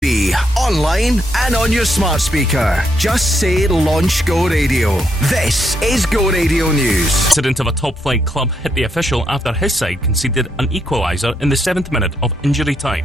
be online and on your smart speaker. Just say launch Go Radio. This is Go Radio News. President of a top flight club hit the official after his side conceded an equaliser in the seventh minute of injury time.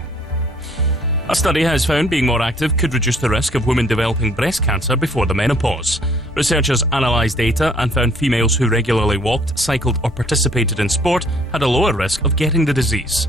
A study has found being more active could reduce the risk of women developing breast cancer before the menopause. Researchers analysed data and found females who regularly walked, cycled, or participated in sport had a lower risk of getting the disease.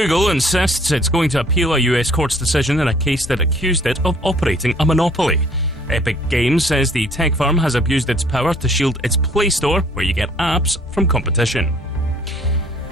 Google insists it's going to appeal a US court's decision in a case that accused it of operating a monopoly. Epic Games says the tech firm has abused its power to shield its Play Store, where you get apps, from competition.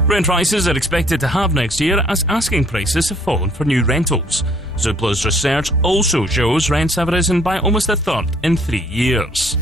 Rent prices are expected to halve next year as asking prices have fallen for new rentals. Zoopla's research also shows rents have risen by almost a third in three years.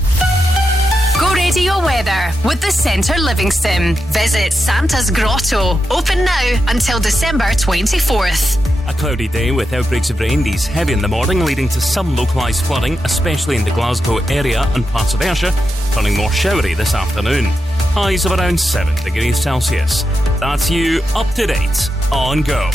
Go Radio Weather with the Centre Livingston. Visit Santa's Grotto. Open now until December 24th. A cloudy day with outbreaks of rain, these heavy in the morning, leading to some localised flooding, especially in the Glasgow area and parts of Ayrshire, turning more showery this afternoon. Highs of around 7 degrees Celsius. That's you up to date on Go.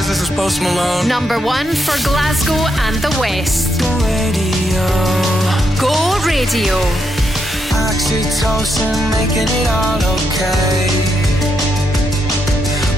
Going? This is Post Malone. Number one for Glasgow and the West. Go radio. Go Radio. Oxytocin, making it all okay.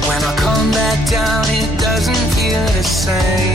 When I come back down, it doesn't feel the same.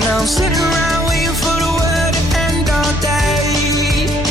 Now I'm sitting around waiting for the world to end all day.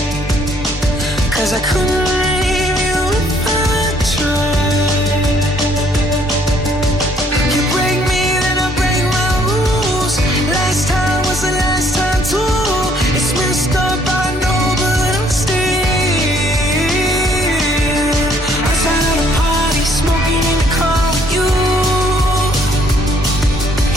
Cause I couldn't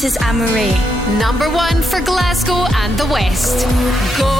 this is Anne-Marie. Number one for Glasgow and the West. Go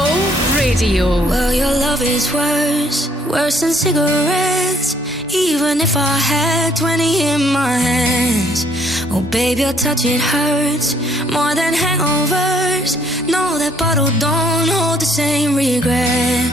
Radio. Well, your love is worse, worse than cigarettes. Even if I had 20 in my hands. Oh, babe, your touch, it hurts more than hangovers. No, that bottle don't hold the same regret.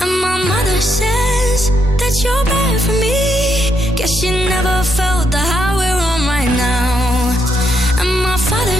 And my mother says that you're bad for me. Guess she never felt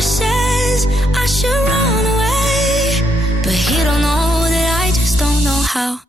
says I should run away. But he don't know that I just don't know how.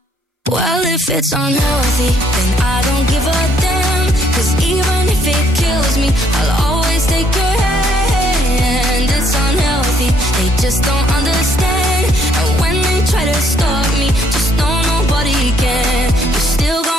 Well, if it's unhealthy, then I don't give a damn. Cause even if it kills me, I'll always take your hand. It's unhealthy, they just don't understand. And when they try to stop me, just know nobody can. You're still gonna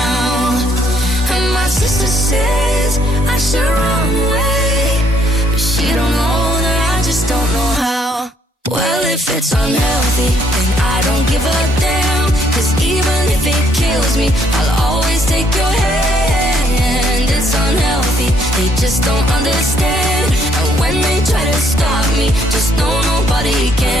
don't understand. And when they try to stop me, just know nobody can.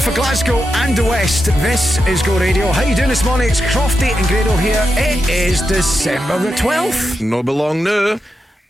For Glasgow and the West. This is Go Radio. How you doing this morning? It's Crofty and Grado here. It is December the 12th. No belong now.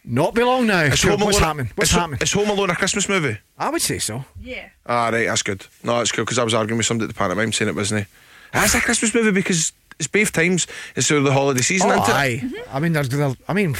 Not be long now. It's Home what's Alone- happening? What's it's, happening? It's Home Alone a Christmas movie. I would say so. Yeah. Ah, right, that's good. No, that's good because I was arguing with somebody at the pantomime saying it wasn't. That's a Christmas movie because it's both times. It's sort of the holiday season, Oh, isn't it? aye. I mean, there's, there, I mean,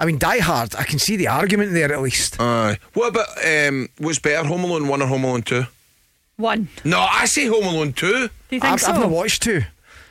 I mean, Die Hard. I can see the argument there at least. Aye. What about um, what's better, Home Alone one or Home Alone two? One. No, I say Home Alone two. Do you think I've, so? I've not watched two.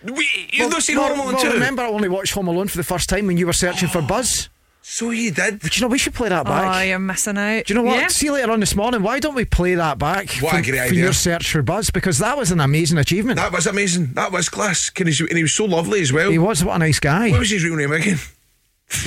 Wait, you've not seen well, Home Alone well, two? remember, I only watched Home Alone for the first time when you were searching for oh. Buzz. So you did. But you know, we should play that back. Oh, back. you're missing out. Do you know what? Yeah. See you later on this morning. Why don't we play that back What for, a great for idea. your search for Buzz? Because that was an amazing achievement. That was amazing. That was class. Can he, and he was so lovely as well. he was what a nice guy. What was his real name again?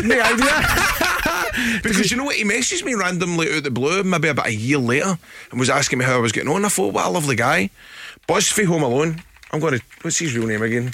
No idea. Because you know what, he messaged me randomly out of the blue, maybe about a year later, and was asking me how I was getting on. I thought, what a lovely guy. Buzz for Home Alone. I'm going to. What's his real name again?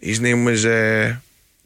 His name was uh,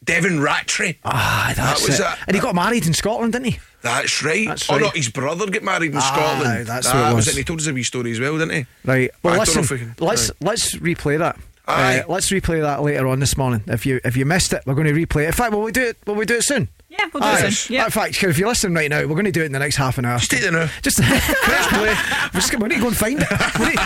Devin Ratray. Ah, that's That was it. And he got married in Scotland, didn't he? That's right. That's Oh right. no, his brother got married in Aye, Scotland. that's that what it was. it. And he told us a wee story as well, didn't he? Right. Well, I listen. we can- let's aye. let's replay that. Uh, let's replay that later on this morning. If you if you missed it, we're going to replay it. In fact, will we do it? Will we do it soon? Yeah, we'll do Aye. it. Yeah. In fact, if you're listening right now, we're going to do it in the next half an hour. Just take it now. Just press play. We're just, we need to go and find it. We need,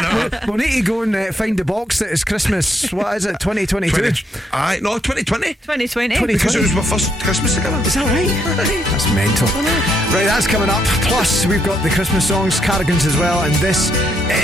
we, we need to go and uh, find the box that is Christmas. What is it? 2022. 20, aye, no, 2020. 2020. 20. Because it was my first Christmas together. Is that right? That's mental. Right, that's coming up. Plus, we've got the Christmas songs, Cardigans as well, and this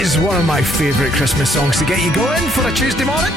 is one of my favourite Christmas songs to get you going for a Tuesday morning.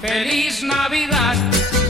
Feliz Navidad.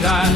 Navidad.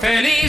Feliz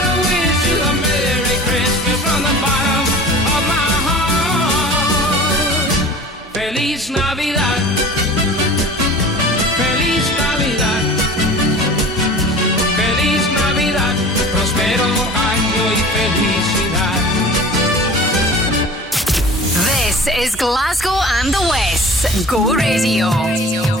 is Glasgow and the West. Go Radio.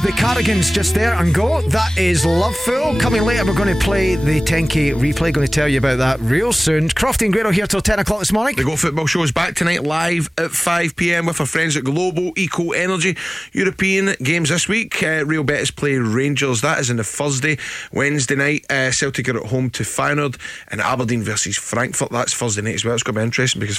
The Cardigans just there and go. That is Lovefool. Coming later, we're going to play the 10k replay. Going to tell you about that real soon. Crofty and Grado here till 10 o'clock this morning. The Go Football Show is back tonight live at 5 pm with our friends at Global Eco Energy. European games this week. Uh, Real Betis play Rangers. That is on the Thursday. Wednesday night, uh, Celtic are at home to Feyenoord and Aberdeen versus Frankfurt. That's Thursday night as well. It's going to be interesting because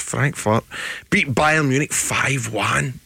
Frankfurt beat Bayern Munich 5 1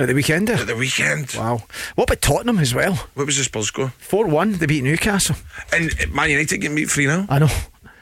At the weekend. eh? at the weekend. Wow. What about Tottenham as well? What was the Spurs score? 4 1. They beat Newcastle. And Man United getting beat 3 now. I know.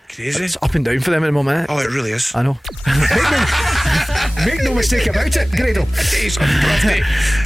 Crazy. It's up and down for them at the moment. Oh, it really is. I know. make, no, make no mistake about it, Grado. It's unproperty.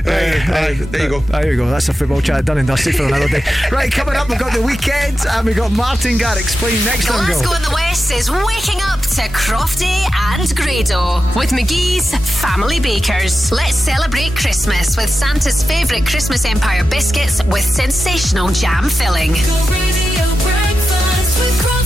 Right, aye, uh, uh, there you go. There you go. That's a football chat done and dusted for another day. Right, coming up, we've got the weekend and we've got Martin Garrix explain next time. Go. Glasgow in the West is waking up to Crofty and Grado with McGhee's Family Bakers. Let's celebrate Christmas with Santa's favourite Christmas Empire biscuits with sensational jam filling.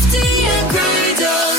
Breakfast and Grado.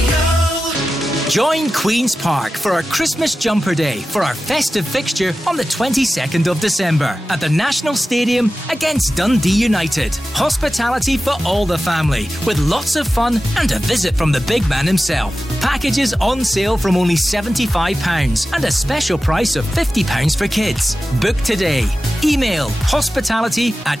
Join Queen's Park for our Christmas Jumper Day for our festive fixture on the 22nd of December at the National Stadium against Dundee United. Hospitality for all the family with lots of fun and a visit from the big man himself. Packages on sale from only £75 and a special price of £50 for kids. Book today. Email hospitality at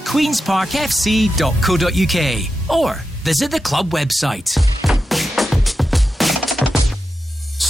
queensparkfc.co.uk or visit the club website.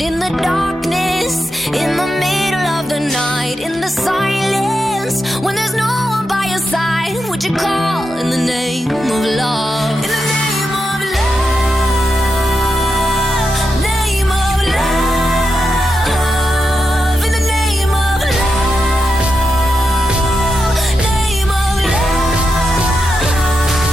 In the darkness, in the middle of the night, in the silence, when there's no one by your side, would you call in the name of love?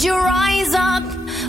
Would you rise up?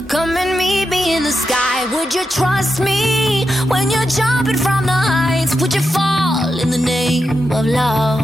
Come and meet me in the sky. Would you trust me when you're jumping from the heights? Would you fall in the name of love?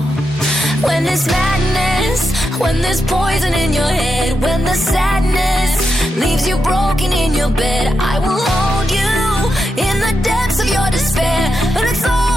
When there's madness, when there's poison in your head, when the sadness leaves you broken in your bed, I will hold you in the depths of your despair. And it's all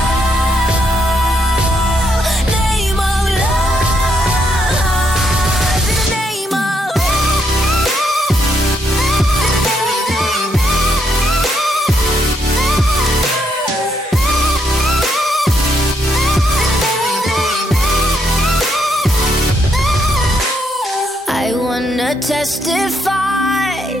testify,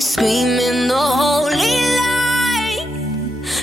screaming the holy light.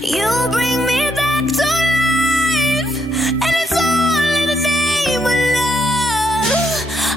You bring me back to life, and it's all in the name of love.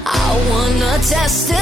I wanna testify,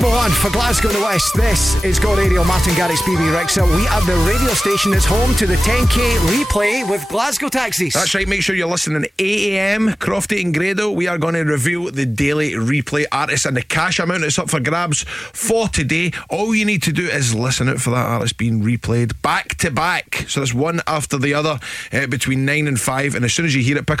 Number one for Glasgow and the West. This is Go Radio. Martin Garrix, Bebe Rexha. We are the radio station that's home to the 10K replay with Glasgow taxis. That's right, make sure you're listening at 8 am. Crofty and Grado, we are going to reveal the daily replay artist and the cash amount that's up for grabs for today. All you need to do is listen out for that artist being replayed back to back. So that's one after the other uh, between 9 and 5. And as soon as you hear it, pick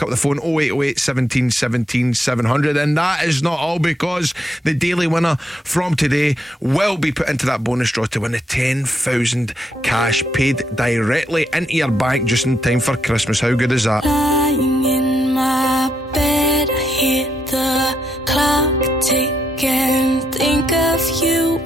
up the phone 0808 17 17 700. And that is not all because the daily winner from today will be put into that bonus draw to win the 10,000 cash paid directly into your bank just in time for Christmas. How good is that? Lying in my bed, I hear the clock tick and think of you.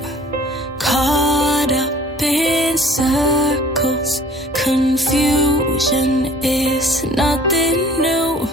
Caught up in circles, confusion is nothing new.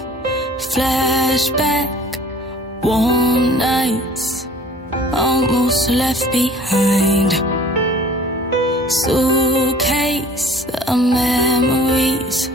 Flashback, warm nights, almost left behind. Suitcase of memories.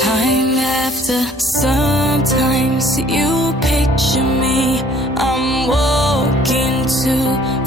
Time after sometimes you picture me. I'm walking too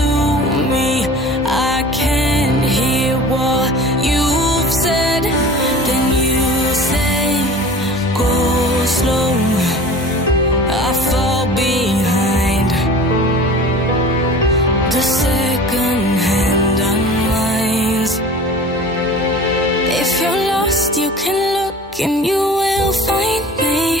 and you will find me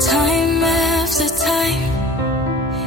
time after time.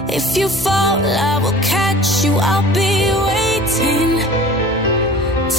If you fall, I will catch you. I'll be waiting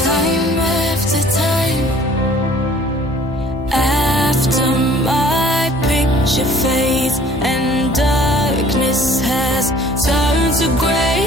time after time. After my picture fades and darkness has turned to gray.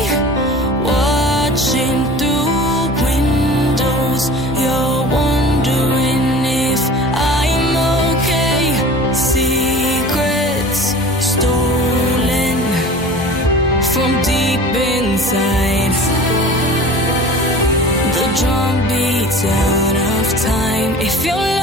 of time. If you're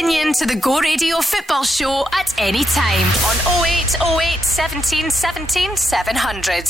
to the Go Radio Football Show at any time on 0808 17 17 700.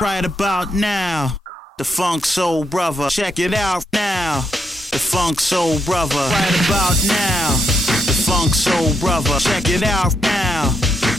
Right about now, the Funk Soul Brother. Check it out now, the Funk Soul Brother. Right about now, the Funk Soul Brother. Check it out now,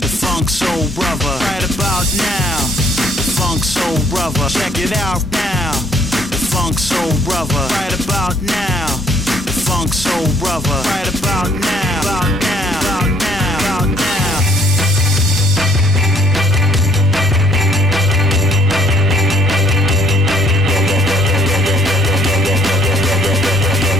the Funk Soul Brother. Right about now, the Funk Soul Brother. Check it out now, the Funk Soul Brother. Right about now funk soul brother. Right about now. About now.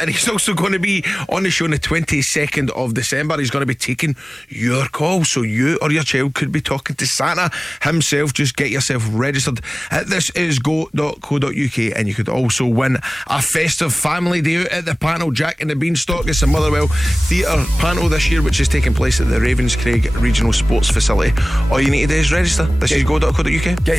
And he's also going to be on the show on the 22nd of December. He's going to be taking your call. So you or your child could be talking to Santa himself. Just get yourself registered at thisisgo.co.uk and you could also win a festive family day out at the panel. Jack and the Beanstalk. It's a Motherwell Theatre panel this year, which is taking place at the Ravenscraig Regional Sports Facility. All you need to do is register. Thisisgo.co.uk. Get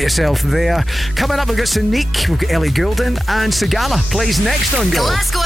yourself there. Coming up, we've got Sonique, we've got Ellie Goulding, and Sigala plays next on Go. Glasgow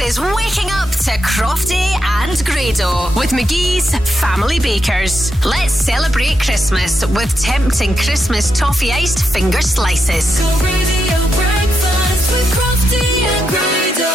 is waking up to Crofty and Grado with McGhee's Family Bakers. Let's celebrate Christmas with tempting Christmas toffee iced finger slices. Go radio breakfast with Crofty and Grado.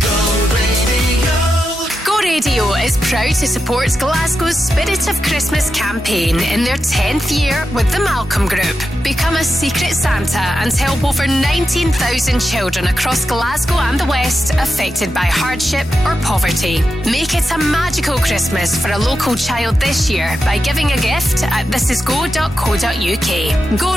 Go radio. Go Radio is proud to support Glasgow's Spirit of Christmas campaign in their 10th year with the Malcolm Group. Become a secret Santa and help over 19,000 children across Glasgow and the West affected by hardship or poverty. Make it a magical Christmas for a local child this year by giving a gift at thisisgo.co.uk. Go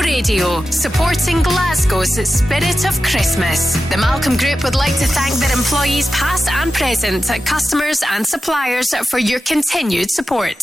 Radio, supporting Glasgow's Spirit of Christmas. The Malcolm Group would like to thank their employees past and present, customers and suppliers for your continued support.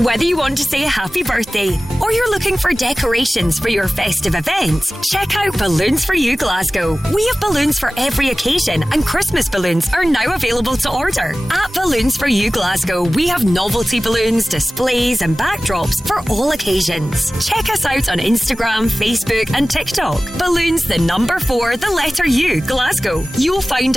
Whether you want to say happy birthday or you're looking for decorations for your festive events, check out Balloons for You Glasgow. We have balloons for every occasion, and Christmas balloons are now available to order. At Balloons for You Glasgow, we have novelty balloons, displays, and backdrops for all occasions. Check us out on Instagram, Facebook, and TikTok. Balloons the number four, the letter U, Glasgow. You'll find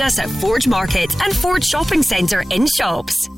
us at Forge Market and Forge Shopping Centre in shops.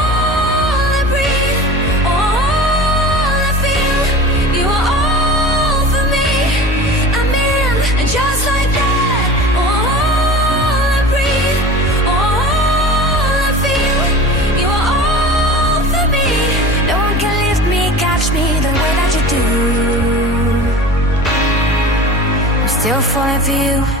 For you.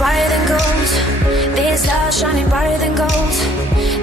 brighter than gold. This love shining brighter than gold.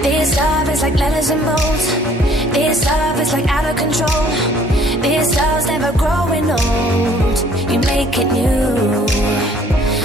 This love is like letters and bold. This love is like out of control. This love's never growing old. You make it new.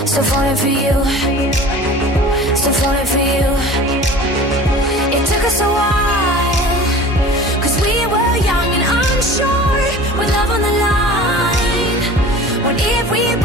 Still falling for you. Still falling for you. It took us a while. If we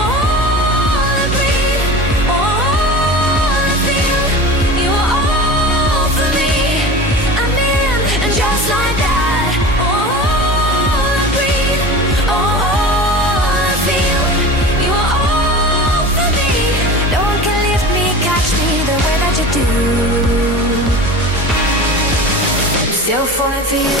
falling for you.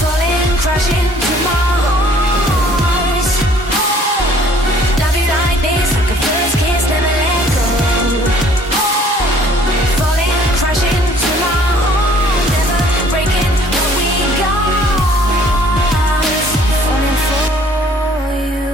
Falling, crashing to my arms. Love you like this, like a first kiss, never let go. Falling, crashing to my arms, never breaking what we got. Falling for you.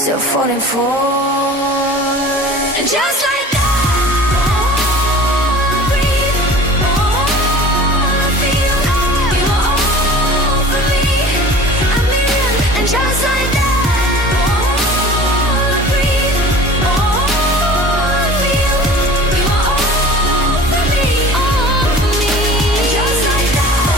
Still falling for.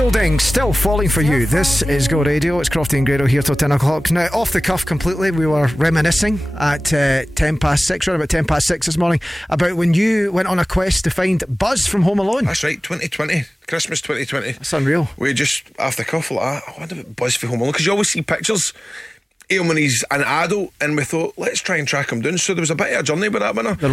Goulding, still falling for you. This is Go Radio. It's Crofty and Grado here till 10 o'clock. Now, off the cuff completely, we were reminiscing at uh, 10 past 6, around about 10 past 6 this morning, about when you went on a quest to find Buzz from Home Alone. That's right, 2020, Christmas 2020. That's unreal. We just, off the cuff, like, "Ah, I wonder about Buzz from Home Alone, because you always see pictures of him when he's an adult, and we thought, let's try and track him down. So there was a bit of a journey with that, winner. There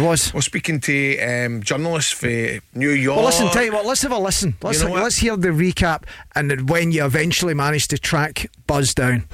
was. We're speaking to um, journalists for New York. Well, listen, tell you what, let's have a listen. Let's, You know let's hear the recap and then when you eventually managed to track Buzz down.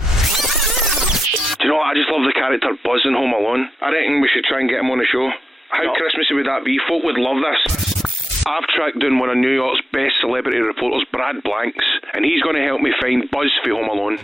Do you know what? I just love the character Buzz in Home Alone. I reckon we should try and get him on the show. How Christmassy would that be? Folk would love this. I've tracked down one of New York's best celebrity reporters, Brad Blanks, and he's going to help me find Buzz for Home Alone.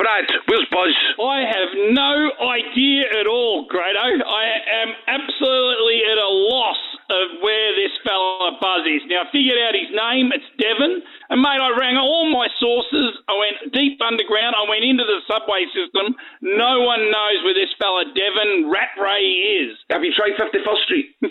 Brad, where's Buzz? I have no idea at all, Grado. I am absolutely at a loss of where this fella Buzz is. Now, I figured out his name. It's Devin. And, mate, I rang all my sources. I went deep underground. I went into the subway system. No one knows where this fella Devin Ratray is. Have you tried 51st Street?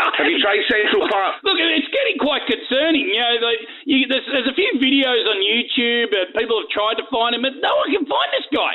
Have you tried Central Park? Look, it's getting quite concerning. You know, like, you, there's, there's a few videos on YouTube. Uh, people have tried to find him, but no one can find this guy.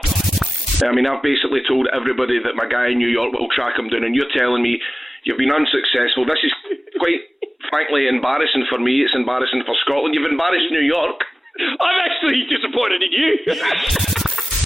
I mean, I've basically told everybody that my guy in New York will track him down, and you're telling me you've been unsuccessful. This is quite frankly embarrassing for me. It's embarrassing for Scotland. You've embarrassed New York. I'm actually disappointed in you.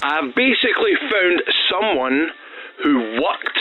I've basically found someone who worked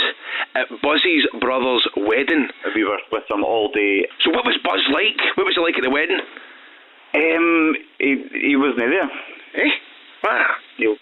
at Buzzy's brother's wedding. We were with them all day. So what was Buzz like? What was he like at the wedding? Um, he he wasn't there. Eh? Ah. He,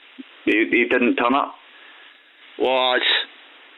he he didn't turn up. What?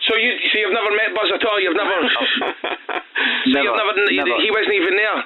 So you so you've never met Buzz at all? You've never. so Never, you've never, never. He wasn't even there.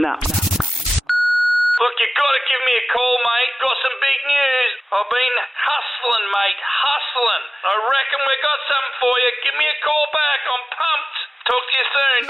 Nah. Look, you've got to give me a call, mate. Got some big news. I've been hustling, mate. Hustling. I reckon we got something for you. Give me a call back. I'm pumped. Talk to you soon.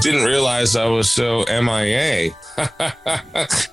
Didn't realize I was so MIA.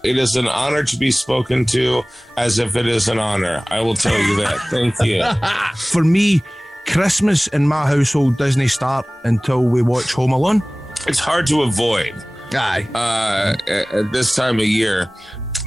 it is an honor to be spoken to as if it is an honor. I will tell you that. Thank you. For me, Christmas in my household doesn't start until we watch Home Alone. It's hard to avoid. Aye. Uh, at, at this time of year,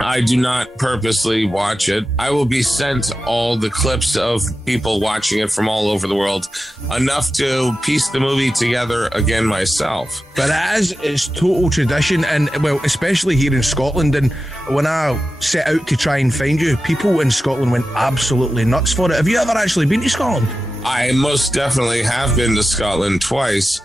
I do not purposely watch it. I will be sent all the clips of people watching it from all over the world, enough to piece the movie together again myself. But as it's total tradition, and well, especially here in Scotland. And when I set out to try and find you, people in Scotland went absolutely nuts for it. Have you ever actually been to Scotland? I most definitely have been to Scotland twice.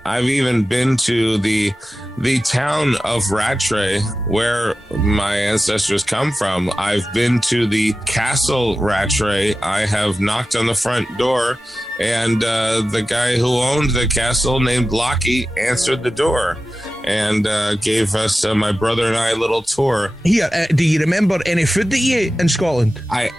I've even been to the the town of Rattray, where my ancestors come from. I've been to the castle Rattray. I have knocked on the front door, and uh, the guy who owned the castle, named Lockie, answered the door and uh, gave us uh, my brother and I a little tour. Here, uh, do you remember any food that you ate in Scotland? I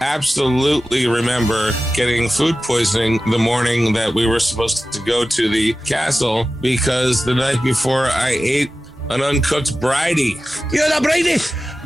absolutely remember getting food poisoning the morning that we were supposed to go to the castle because the night before I ate an uncooked bridie. You had a bridie?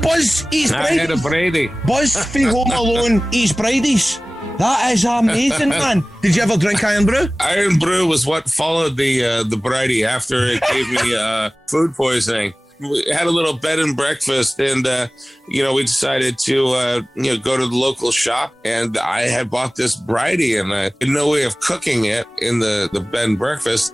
Buzz eats I had a. Buzz from Home Alone eats bridies. That is amazing, man. Did you ever drink Irn-Bru? Iron Brew was what followed the uh, the bridie after it gave me uh, food poisoning. We had a little bed and breakfast, and uh, you know we decided to uh, you know go to the local shop, and I had bought this bridie, and I had no way of cooking it in the the bed and breakfast.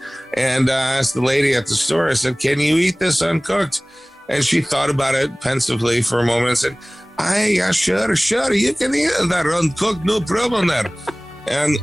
And uh, I asked the lady at the store, I said, "Can you eat this uncooked?" And she thought about it pensively for a moment and said, "I yeah, sure, sure, you can eat that uncooked, no problem there." And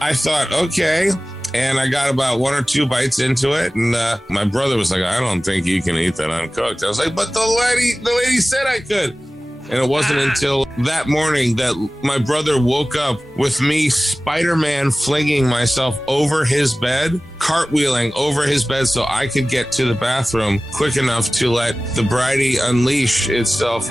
I thought, okay. And I got about one or two bites into it, and uh, my brother was like, "I don't think you can eat that uncooked." I was like, "But the lady, the lady said I could." And it wasn't until that morning that my brother woke up with me Spider-Man flinging myself over his bed, cartwheeling over his bed so I could get to the bathroom quick enough to let the bridie unleash itself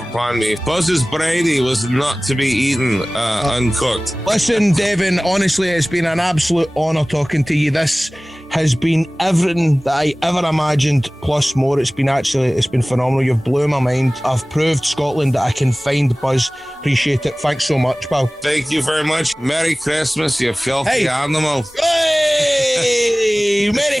upon me. Buzz's bridie was not to be eaten uh, uncooked. Listen, Devin, honestly, it's been an absolute honour talking to you. This has been everything that I ever imagined, plus more. It's been actually, it's been phenomenal. You've blew my mind. I've proved Scotland that I can find Buzz. Appreciate it. Thanks so much, pal. Thank you very much. Merry Christmas, you filthy Hey. animal. Hey! Merry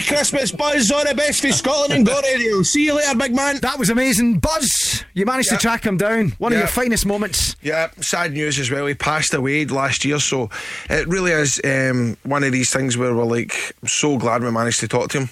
Christmas, Buzz. All the best for Scotland and Go Radio. See you later, big man. That was amazing. Buzz, you managed to track him down. One of your finest moments. Yeah, sad news as well. He passed away last year, so it really is um, one of these things where we're like, so glad we managed to talk to him.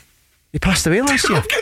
He passed away last year.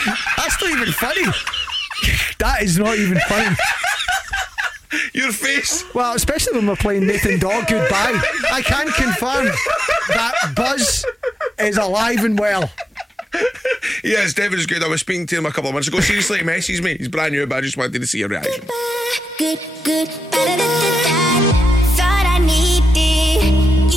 That's not even funny. That is not even funny. Your face. Well, especially when we're playing Nathan Dog goodbye. I can confirm that Buzz is alive and well. Yes, Devin is good. I was speaking to him a couple of months ago. Seriously, he messaged me. He's brand new, but I just wanted to see your reaction. Good, good.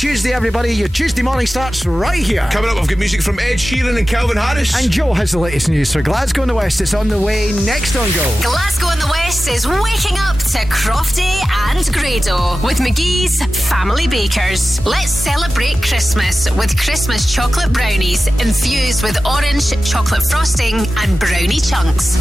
Tuesday, everybody. Your Tuesday morning starts right here. Coming up, we've got music from Ed Sheeran and Calvin Harris. And Joe has the latest news for Glasgow in the West. It's on the way next on Go. Glasgow in the West is waking up to Crofty and Grado with McGhee's Family Bakers. Let's celebrate Christmas with Christmas chocolate brownies infused with orange chocolate frosting and brownie chunks.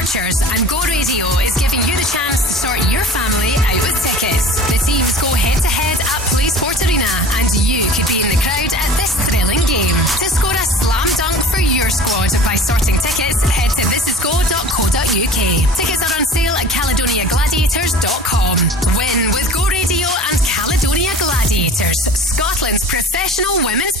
And Go Radio is giving you the chance to sort your family out with tickets. The teams go head to head at Play Sport Arena, and you could be in the crowd at this thrilling game. To score a slam dunk for your squad by sorting tickets, head to thisisgo.co.uk. Tickets are on sale at caledoniagladiators.com. Win with Go Radio and Caledonia Gladiators, Scotland's professional women's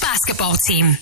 basketball team.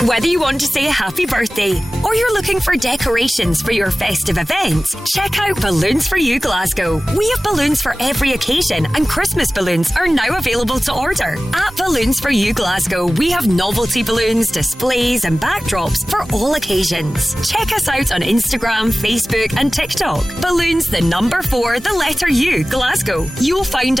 Whether you want to say a happy birthday or you're looking for decorations for your festive events, check out Balloons for You Glasgow. We have balloons for every occasion and Christmas balloons are now available to order. At Balloons for You Glasgow, we have novelty balloons, displays and backdrops for all occasions. Check us out on Instagram, Facebook and TikTok. Balloons the number 4, the letter U, Glasgow. You'll find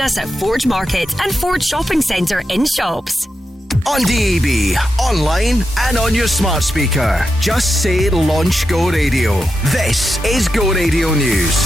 us at Forge Market and Forge Shopping Centre in shops. On DAB, online, and on your smart speaker. Just say Launch Go Radio. This is Go Radio News.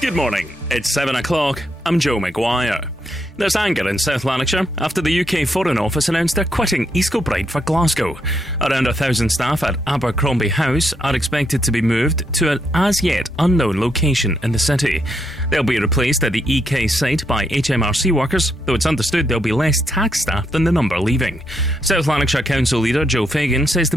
Good morning. It's 7 o'clock. I'm Joe McGuire. There's anger in South Lanarkshire after the UK Foreign Office announced they're quitting East Kilbride for Glasgow. Around a thousand staff at Abercrombie House are expected to be moved to an as yet unknown location in the city. They'll be replaced at the EK site by HMRC workers, though it's understood there'll be less tax staff than the number leaving. South Lanarkshire Council leader Joe Fagan says the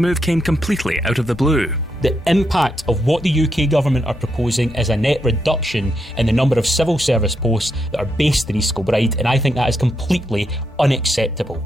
move came completely out of the blue. The impact of what the UK government are proposing is a net reduction in the number of civil service posts that are based in East Kilbride, and I think that is completely unacceptable.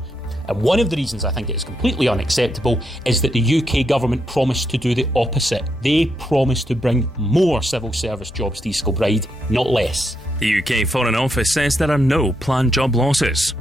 And one of the reasons I think it is completely unacceptable is that the UK government promised to do the opposite. They promised to bring more civil service jobs to East Kilbride, not less. The UK Foreign Office says there are no planned job losses.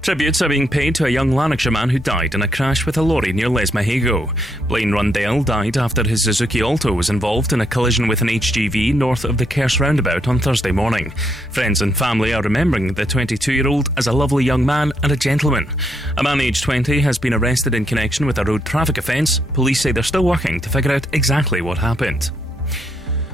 Tributes are being paid to a young Lanarkshire man who died in a crash with a lorry near Lesmahagow. Blaine Rundale died after his Suzuki Alto was involved in a collision with an HGV north of the Kerse roundabout on Thursday morning. Friends and family are remembering the 22 year old as a lovely young man and a gentleman. A man aged 20 has been arrested in connection with a road traffic offence. Police say they're still working to figure out exactly what happened.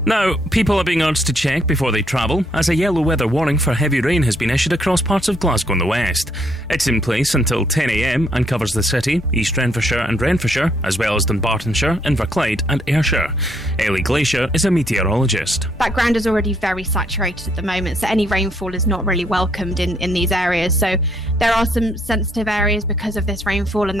Now, people are being urged to check before they travel, as a yellow weather warning for heavy rain has been issued across parts of Glasgow in the west. It's in place until 10am and covers the city, East Renfrewshire and Renfrewshire, as well as Dunbartonshire, Inverclyde, and Ayrshire. Ellie Glaisyer is a meteorologist. that ground is already very saturated at the moment, so any rainfall is not really welcomed in, in these areas. So there are some sensitive areas because of this rainfall, and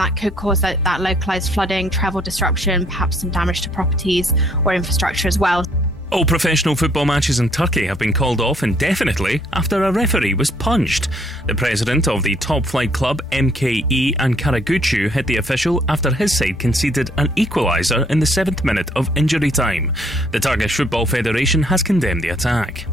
that could cause that, that localized flooding, travel disruption, perhaps some damage to properties or infrastructure as well. All professional football matches in Turkey have been called off indefinitely after a referee was punched. The president of the top flight club MKE Ankaragücü hit the official after his side conceded an equaliser in the seventh minute of injury time. The Turkish Football Federation has condemned the attack.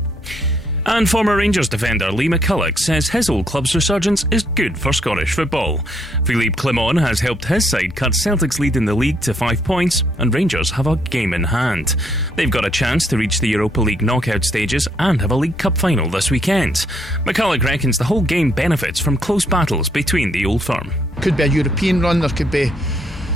And former Rangers defender Lee McCulloch says his old club's resurgence is good for Scottish football. Philippe Clement has helped his side cut Celtic's lead in the league to five points, and Rangers have a game in hand. They've got a chance to reach the Europa League knockout stages and have a League Cup final this weekend. McCulloch reckons the whole game benefits from close battles between the old firm. Could be a European run, there could be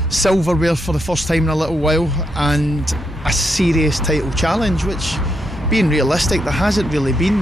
silverware for the first time in a little while, and a serious title challenge, which, being realistic, there hasn't really been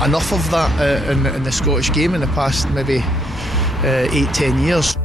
enough of that uh, in, in the Scottish game in the past maybe uh, eight, ten years.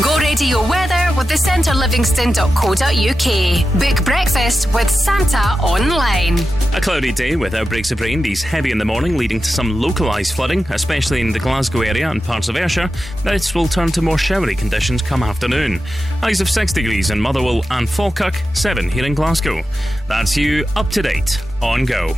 Go radio weather with the centrelivingston.co.uk. Book breakfast with Santa online. A cloudy day with outbreaks of rain, these heavy in the morning, leading to some localised flooding, especially in the Glasgow area and parts of Ayrshire. This will turn to more showery conditions come afternoon. Highs of 6 degrees in Motherwell and Falkirk, 7 here in Glasgow. That's you up to date on Go.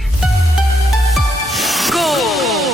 Go.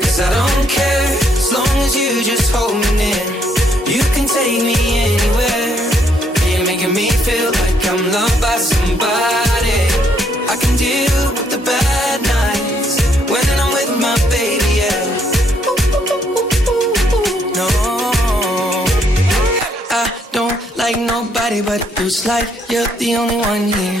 But. It's like you're the only one here.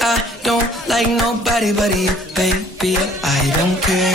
I don't like nobody but you, baby. I don't care.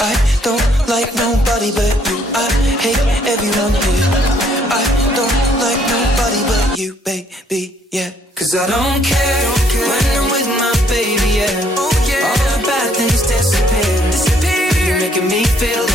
I don't like nobody but you. I hate everyone here. I don't like nobody but you, baby, yeah. Cause I don't care when I'm with my baby, yeah. Oh, All the bad things disappear. You're making me feel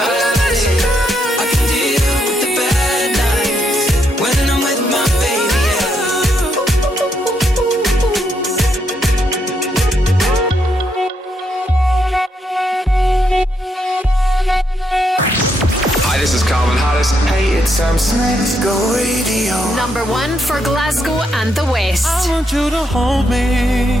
Harris. Hey, it's Sam Smith. Go Radio. Number one for Glasgow and the West. I want you to hold me.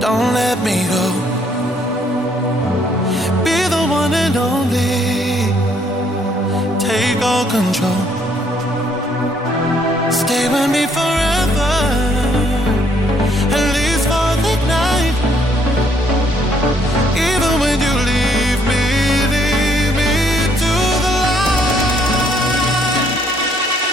Don't let me go. Be the one and only. Take all control. Stay with me forever.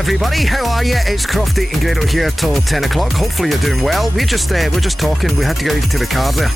Everybody. How are you? It's Crofty and Grado here till ten o'clock. Hopefully, you're doing well. We're just uh, we're just talking. We had to go to the car there,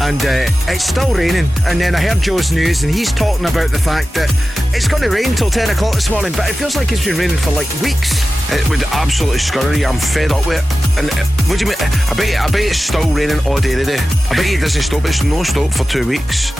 and uh, it's still raining. And then I heard Joe's news, and he's talking about the fact that it's going to rain till ten o'clock this morning. But it feels like it's been raining for like weeks. It would absolutely scurry. I'm fed up with it. And uh, what do you mean? I bet, I bet it's still raining all day today. I bet it doesn't stop. It's no stop for two weeks.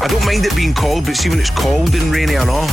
I don't mind it being cold, but see when it's cold and rainy and all,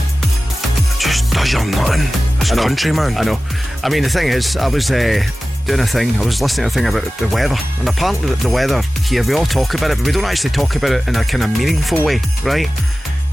just does you nothing. This country, man. I know. I mean, the thing is, I was uh, doing a thing. I was listening to a thing about the weather, and apparently the- the weather here. We all talk about it, but we don't actually talk about it in a kind of meaningful way, right?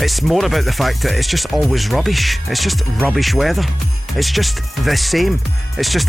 It's more about the fact that it's just always rubbish. It's just rubbish weather. It's just the same. It's just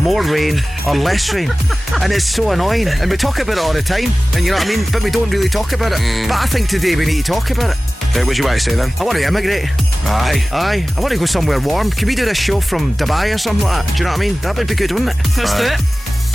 more rain or less rain, and it's so annoying. And we talk about it all the time, and you know what I mean. But we don't really talk about it. But I think today we need to talk about it. Right, what do you want to say then? I want to immigrate. Aye. Aye. I want to go somewhere warm. Can we do this show from Dubai or something like that? Do you know what I mean? That would be good, wouldn't it? Let's do it.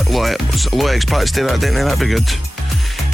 A lot, of, a lot of expats do that, don't they? That'd be good. No,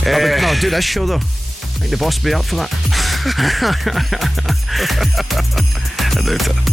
but- Eh, no, do this show though. I think the boss will be up for that. I doubt it.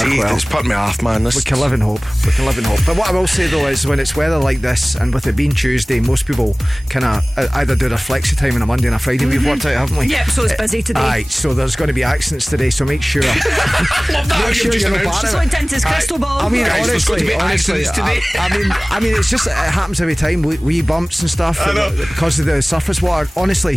See, well. it's put me off, man. This We can live in hope. We can live in hope. But what I will say though is when it's weather like this, and with it being Tuesday, most people kind of uh, either do their flexi time on a Monday and a Friday. We've mm-hmm. worked out, haven't we? Yep, so it's Uh, busy today. Aye, so there's going to be accidents today. So make sure. make sure You've you're just not announced bad She's at it. looked into his crystal ball. I mean, Guys, there's going to honestly, be honestly, today. I, I mean, I mean, it's just it happens every time. We, wee bumps and stuff I know. Uh, because of the surface water. Honestly,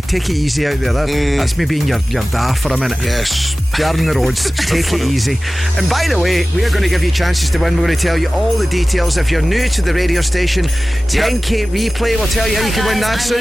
take it easy out there. That, mm. That's me being your your dad for a minute. Yes. Guarding the roads. take it easy. And by the way, we are going to give you chances to win. We're going to tell you all the details. If you're new to the radio station, 10k replay. We'll tell you how you can win that soon.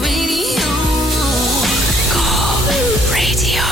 Radio. Go radio.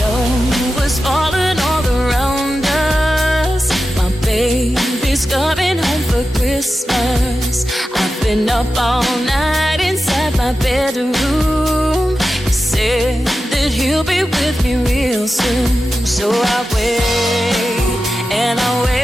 Love was falling all around us. My baby's coming home for Christmas. I've been up all night inside my bedroom. He said that he'll be with me real soon. So I wait and I wait.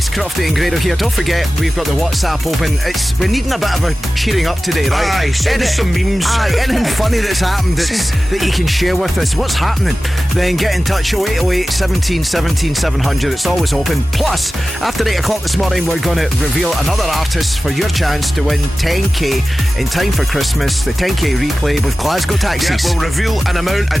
Crofty and Grado here. Don't forget, we've got the WhatsApp open. It's We're needing a bit of a cheering up today, right? Aye, send us some memes. Aye, anything funny that's happened that's, that you can share with us. What's happening? Then get in touch 0808 17 17 700. It's always open. Plus, after 8 o'clock this morning, we're going to reveal another artist for your chance to win 10k in time for Christmas. The 10k replay with Glasgow Yeah, Taxis. we'll reveal an amount, a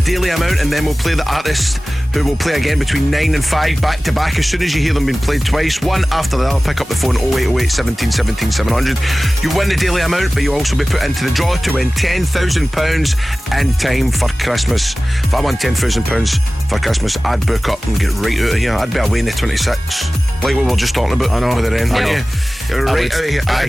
daily amount, and then we'll play the artist who will play again between 9 and 5 back to back. As soon as you hear them being played twice, one after the other, pick up the phone 0808 17 17 700. You win the daily amount, but you'll also be put into the draw to win £10,000 in time for Christmas. If I won £10,000 for Christmas, I'd book up and get right out of here. I'd be away in the 26. Like what we were just talking about. I know. With the rain. I know. Yeah. You're I right would. out of here. Aye. I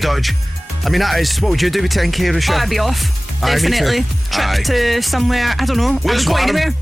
dodge. I mean, that is. What would you do with 10k, Oh, Rochelle? I'd be off. Aye. Definitely. Trip Aye. to somewhere, I don't know. I Where's would go anywhere.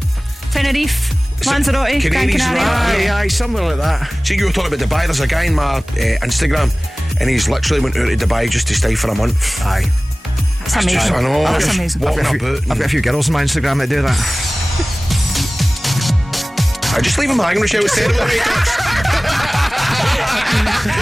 Tenerife, Lanzarote, Gran Canaries, Canaria. right? Aye, aye, somewhere like that. See, you were talking about Dubai. There's a guy in my uh, Instagram, and he's literally went out to Dubai just to stay for a month. Aye. That's amazing. I know. That's amazing. I've got, a few, about. I've got a few girls on my Instagram that do that. I just leave him hanging, Rochelle. It's terrible. right?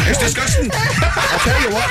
it's disgusting. I'll tell you what.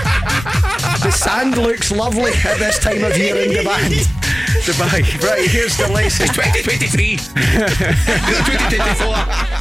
The sand looks lovely at this time of year in Dubai. Right, here's the latest. It's 2023. 2024.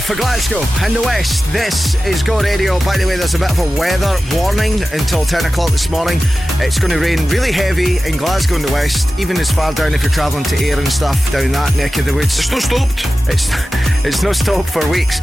For Glasgow in the west. This is Go Radio. By the way, there's a bit of a weather warning until 10 o'clock this morning. It's going to rain really heavy in Glasgow in the west, even as far down if you're travelling to Ayr and stuff down that neck of the woods. It's not stopped. It's it's no stop for weeks.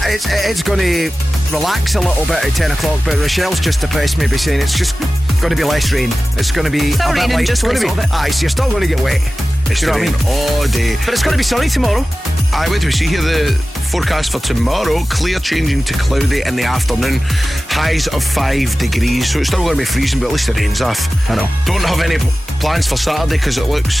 It's it's going to relax a little bit at 10 o'clock, but Rochelle's just depressed me by saying it's just going to be less rain. It's going to be Still a bit raining, light. just it's going to be. it. Aye, so you're still going to get wet. It's Do you know what I raining mean? all day. But it's going to be sunny tomorrow. Aye, wait till we see here the forecast for tomorrow. Clear changing to cloudy in the afternoon. Highs of five degrees, so it's still going to be freezing, but at least the rain's off. I know. Don't have any plans for Saturday because it looks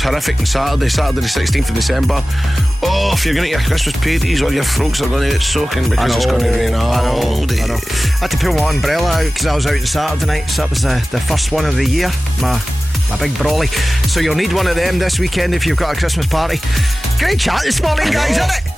horrific on Saturday, Saturday the 16th of December. Oh, if you're going to get your Christmas parties or your folks are going to get soaking because it's going to rain all day. I know. I had to pull my umbrella out because I was out on Saturday night. So that was the, the first one of the year. My my big brolly. So you'll need one of them this weekend if you've got a Christmas party. Great chat this morning, guys, isn't it?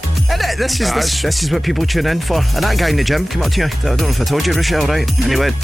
Isn't it? This is this, is. this is what people tune in for. And that guy in the gym came up to you. I don't know if I told you, Rochelle, right? And he went,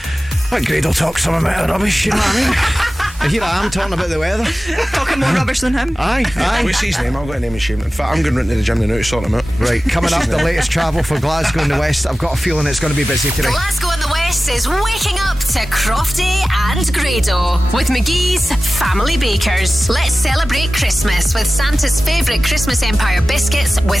"That Grado talk some amount of rubbish." You know what I mean? and here I am talking about the weather. Talking more rubbish than him. Aye, aye. What's his name? I've got a name and shame. In fact, I'm going round to the gym now to sort him out. Right, coming up, the latest travel for Glasgow and the West. I've got a feeling it's going to be busy today. Glasgow and the West is waking up to Crofty and Grado with McGhee's Family Bakers. Let's celebrate Christmas with Santa's favourite Christmas Empire biscuits with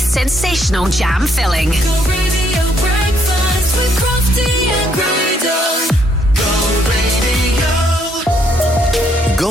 sensational jam filling.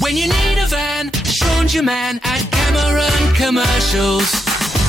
When you need a van, Sean's your man at Cameron Commercials.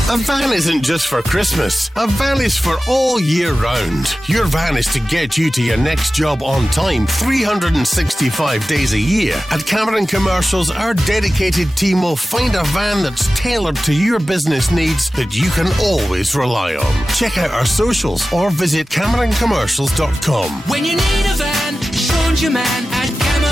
A van isn't just for Christmas. A van is for all year round. Your van is to get you to your next job on time 365 days a year. At Cameron Commercials, our dedicated team will find a van that's tailored to your business needs that you can always rely on. Check out our socials or visit CameronCommercials.com. When you need a van, Sean's your man at Cameron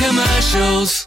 Commercials.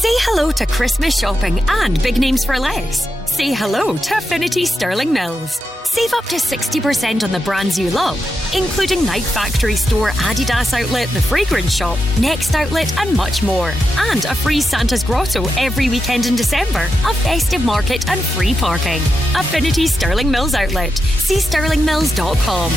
Say hello to Christmas shopping and big names for less. Say hello to Affinity Sterling Mills. Save up to 60% on the brands you love, including Nike Factory Store, Adidas Outlet, The Fragrance Shop, Next Outlet, and much more. And a free Santa's Grotto every weekend in December, a festive market, and free parking. Affinity Sterling Mills Outlet. See sterlingmills.com.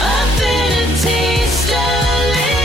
Affinity Sterling Mills.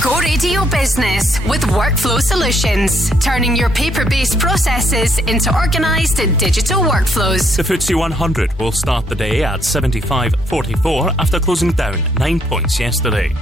Go Radio Business with Workflow Solutions, turning your paper based processes into organised digital workflows. The FTSE 100 will start the day at 75.44 after closing down 9 points yesterday.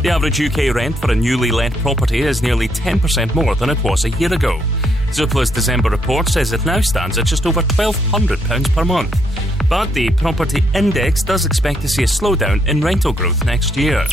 The average UK rent for a newly let property is nearly 10% more than it was a year ago. Zoopla's December report says it now stands at just over £1,200 per month. But the property index does expect to see a slowdown in rental growth next year.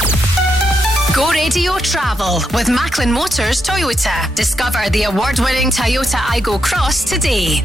Go Radio Travel with Macklin Motors Toyota. Discover the award winning Toyota Aygo X today.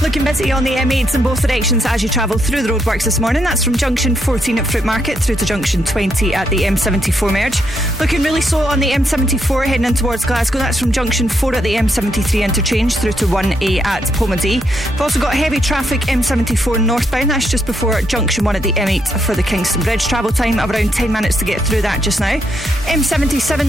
Looking busy on the M8s in both directions as you travel through the roadworks this morning. That's from junction 14 at Fruit Market through to junction 20 at the M74 merge. Looking really slow on the M74 heading in towards Glasgow. That's from junction 4 at the M73 interchange through to 1A at Polmadie. We've also got heavy traffic M74 northbound. That's just before junction 1 at the M8 for the Kingston Bridge. Travel time of around 10 minutes to get through that just now. M77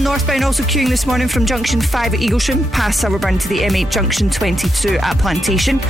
northbound also queuing this morning from junction 5 at Eaglesham past Sowerburn to the M8 junction 22 at Plantation.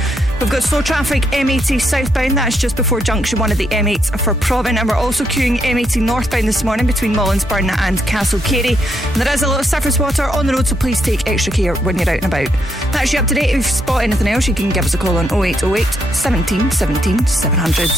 We've got slow traffic M80 southbound, that's just before junction 1 of the M8 for Provan, and we're also queuing M80 northbound this morning between Mollinsburn and Castlecary. And there is a lot of surface water on the road, so please take extra care when you're out and about. That's you up to date. If you spot anything else, you can give us a call on 0808 17 17 700.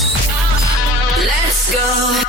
Let's go.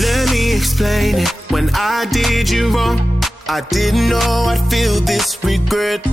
Let me explain it. When I did you wrong, I didn't know I'd feel this regret.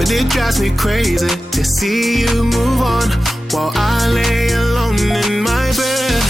But it drives me crazy to see you move on while I lay alone in my bed.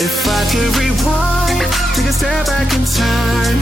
If I could rewind, take a step back in time,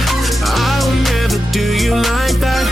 I would never do you like that.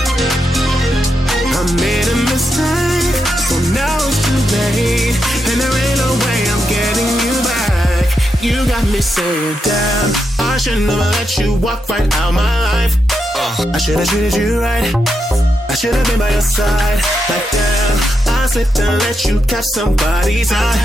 I made a mistake, so now it's too late, and there ain't no way I'm getting you back. You got me saying, damn, I should never let you walk right out my life. Uh. I should have treated you right. I should have been by your side. Like damn, I slipped and let you catch somebody's eye.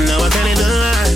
Now I can't lie.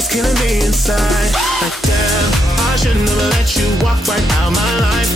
It's killing me inside. Like damn, I should never let you walk right out my life.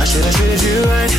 I should have treated you right.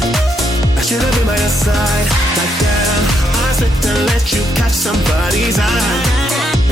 I should have been by your side. Like damn, I slipped and let you catch somebody's eye.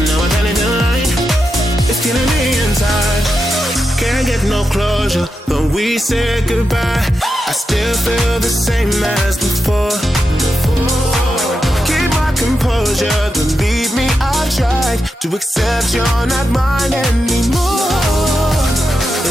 Now I can't lie. It's killing me inside. Can't get no closure when we said goodbye. Still feel the same as before. Keep my composure, believe me, I've tried to accept you're not mine anymore.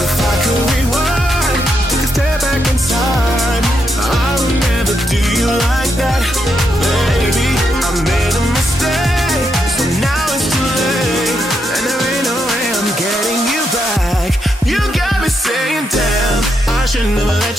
If I could rewind,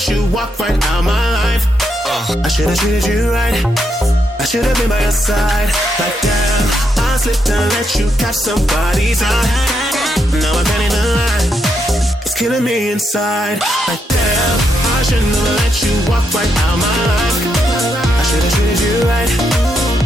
you walk right out my life. I should have treated you right. I should have been by your side. Like damn, I slipped and let you catch somebody's eye. Now I can't the lie. It's killing me inside. Like damn, I should never let you walk right out my life. I should have treated you right.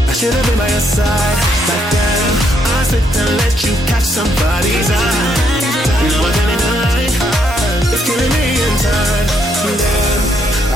I should have been by your side. Like damn, I slipped and let you catch somebody's eye. Now I can't even lie. It's killing me inside. Damn,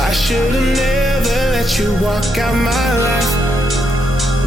I should have never let you walk out my life.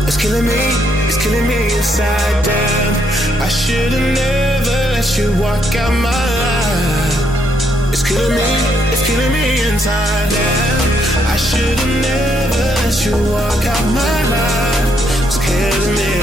It's killing me, it's killing me inside. Damn, I should have never let you walk out my life. It's killing me, it's killing me inside. Damn, I should have never let you walk out my life. It's killing me,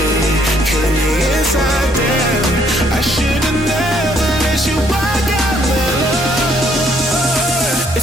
killing me inside. Damn, I should have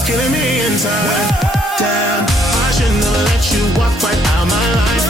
killing me inside. Damn, I should never let you walk right out my life.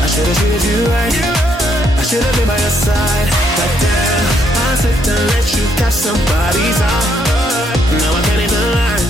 I should have treated you right. I should have been by your side. Like damn, I slipped and let you catch somebody's eye. Now I can't even lie.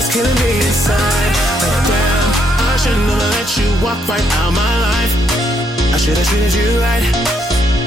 It's killing me inside. Like damn, I should never let you walk right out my life. I should have treated you right.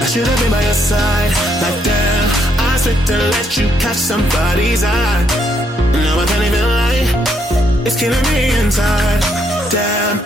I should have been by your side. Like damn, I slipped and let you catch somebody's eye. Now I can't even lie. It's killing me inside. Damn.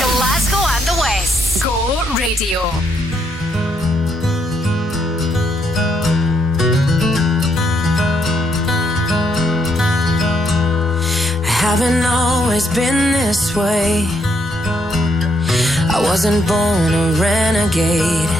Glasgow and the West. Go Radio. I haven't always been this way. I wasn't born a renegade.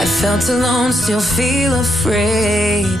I felt alone, still feel afraid.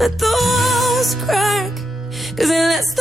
Let the walls crack, cause it lets the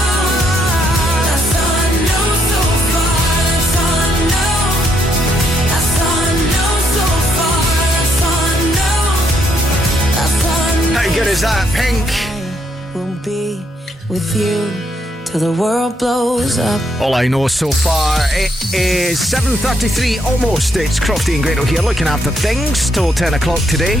with you till the world blows up. All I know so far, it is 7.33 almost. It's Crofty and Grado here looking after things till 10 o'clock today.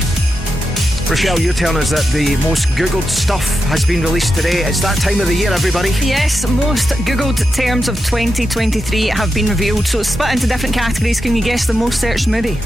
Rochelle, you're telling us that the most Googled stuff has been released today. It's that time of the year, everybody. Yes, most Googled terms of 2023 have been revealed. So it's split into different categories. Can you guess the most searched movie?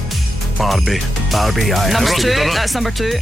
Barbie. Barbie, aye. Number two. That's number two.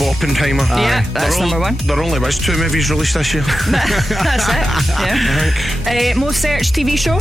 Oppenheimer. Yeah, that's number one. There only was two movies released this year. That's it. Yeah. Uh, most searched TV show.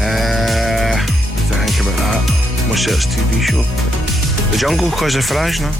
Uh, what do I think about that? Most searched TV show. The Jungle, cause of Farage, no?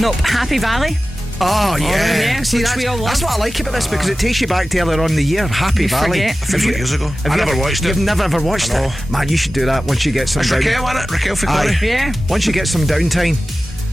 Nope. Happy Valley. Oh, yeah. yeah, See, that's, we all that's what I like about this because it takes you back to earlier on in the year. Happy You Valley. forget. 50 you- years ago. have I never ever- watched it. You've never ever watched it? Man, you should do that once you get some It's down- Raquel, isn't it? Raquel. Ficori. Yeah. Once you get some downtime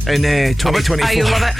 in uh, 2024. Oh, you love it.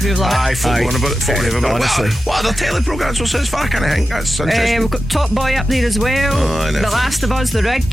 You love it. Aye, full Aye. on about it forever. But Honestly. What, what other telly programmes was this? Fuck, I think that's Uh, we've got Top Boy up there as well. Oh, the Last of Us, The Rig.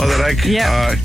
oh, the rig. yeah. Aye.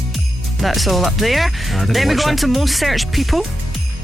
That's all up there. I didn't then we watch go on to most searched people.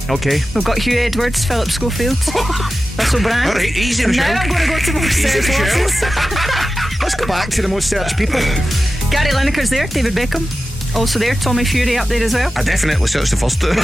Okay. We've got Huw Edwards, Philip Schofield, Russell Brand. All right, easy, Michelle. Now I'm going to go to most Easy, searched Michelle. Let's go back to the most searched people. Gary Lineker's there, David Beckham. Also there, Tommy Fury up there as well. I definitely searched the first two.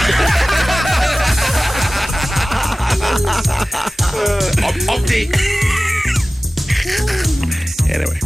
Uh, up, update. anyway.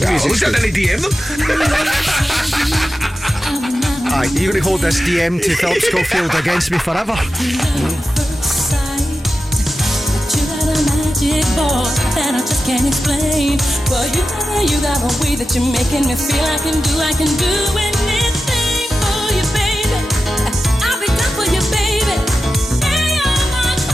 Yeah, at least I didn't DM them. Aye, you're going to hold this DM to Philip Schofield against me forever. Magic boy that I just can't explain. But you a, you got a way that you're making me feel I can do, I can do anything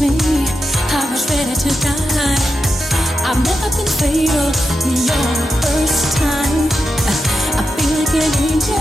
me, I was ready to die. I've never been fatal. You're the first time. I feel like an angel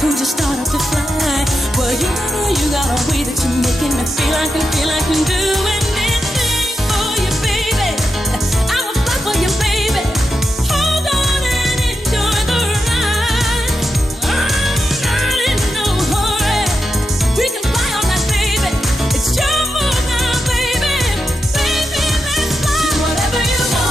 who just started to fly. Well, you know you got a way that you're making me feel I can feel I can do anything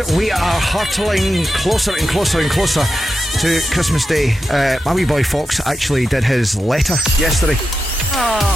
because we are hurtling closer and closer and closer to Christmas Day. Uh, my wee boy Fox actually did his letter yesterday.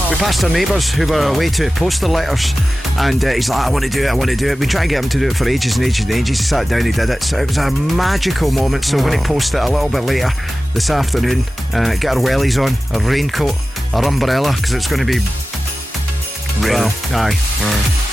We passed our neighbours who were away to post their letters, and uh, he's like, I want to do it, I want to do it. We try and get him to do it for ages and ages and ages. He sat down, and he did it. So it was a magical moment. So when he posted it a little bit later this afternoon, uh, get our wellies on, a raincoat, our umbrella, because it's going to be. Well, aye.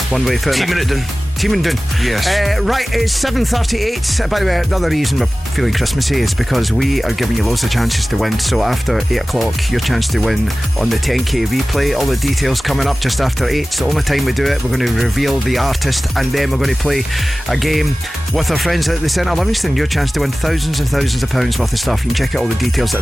One way of putting Teaming it down. Teaming down. Yes. Uh, right, it's 7.38. Uh, By the way, the other reason we're feeling Christmassy is because we are giving you loads of chances to win. So after 8 o'clock, your chance to win on the 10k replay. All the details coming up just after 8. It's the only time we do it. We're going to reveal the artist and then we're going to play a game with our friends at the Centre Livingston. Your chance to win thousands and thousands of pounds worth of stuff. You can check out all the details at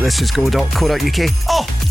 thisisgo.co.uk. Oh!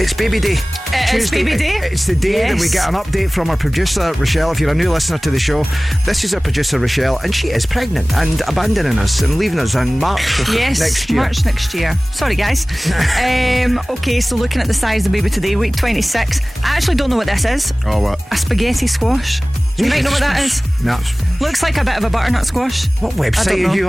It's baby day. It is baby day. It's the day that we get an update from our producer Rochelle. If you're a new listener to the show, this is our producer Rochelle, and she is pregnant and abandoning us and leaving us in March Yes, next year. March next year. Sorry, guys. um, okay, so looking at the size of the baby today, week 26. I actually don't know what this is. Oh, what? A spaghetti squash. You might know what that is. No. Looks like a bit of a butternut squash. What website are you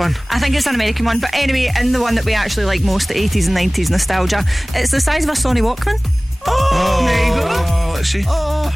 on? I think it's an American one. But anyway, in the one that we actually like most, the 80s and 90s nostalgia, it's the size of a Sony Walkman. Oh, there you go. Oh, let's see. Oh,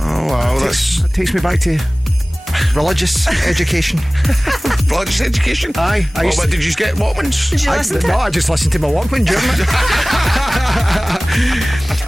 Oh, wow. that takes, that takes me back to religious education. religious education. Aye. I Oh, used but did you get Walkmans? Did you I, listen to no, it? I just listened to my Walkman during it.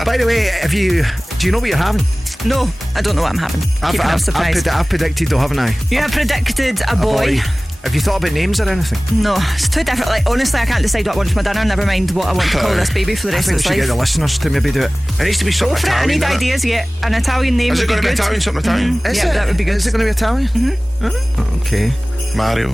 By the way, if you do you know what you're having? No, I don't know what I'm having. I've, I've, I've, pred- I've predicted though, haven't I? you have predicted a boy. Have you thought about names or anything? No, it's too different. Like honestly, I can't decide what I want for my dinner. Never mind what I want to call this baby for the I rest think of we its should get life. the listeners to maybe do it. It needs to be something Go something for it. I need doesn't it? ideas. Yeah, an Italian name Is would it going to be. Italian? Something Italian? Is Yeah, it? that would be good. Is it going to be Italian? Mm-hmm. Okay. Mario.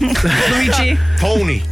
Luigi. Tony.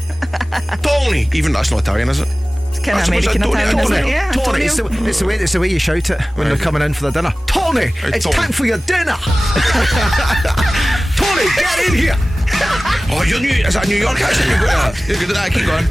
Tony. Even that's not Italian, is it? It's kind of That's what's American Antonio, Italian, isn't it? Antonio. Yeah, Tony, it's the, it's, the way, it's the way you shout it when they're coming in for the dinner. Tony, it's Tony. time for your dinner. Tony, get in here. Oh, you're New. Is that New York accent? You're good at that. You're good at that. Keep going.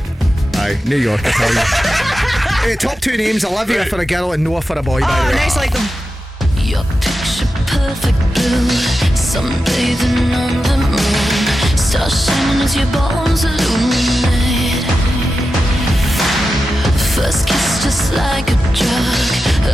Aye, New York, Italian. Eh, top two names: Olivia for a girl and Noah for a boy. by Oh, the way. nice like them. Your picture perfect blue, sunbathing on the moon, stars shining as your bones illuminate. First kiss just like a drug,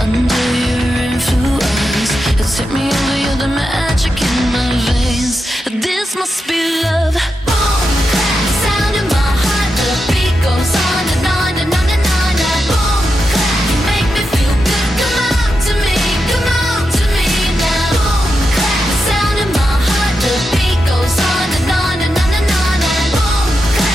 under your influence, it's hit me over, you're the magic in my veins. This must be love.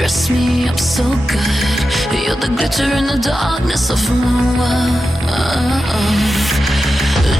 Dress me up so good. You're the glitter in the darkness of my world.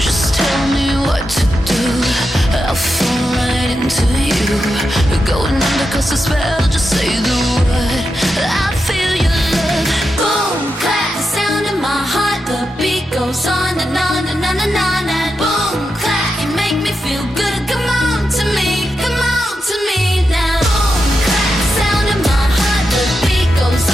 Just tell me what to do. I'll fall right into you. Going under cause the spell, just say the word. I feel your love. Boom, clap, the sound in my heart. The beat goes on and on and on and on. And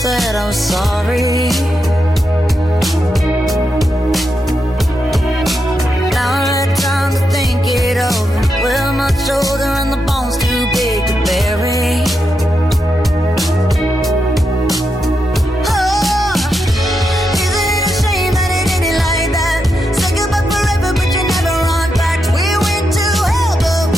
said I'm sorry.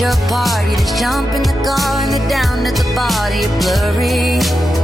Your party. Just jump in the car and get down at the body blurry.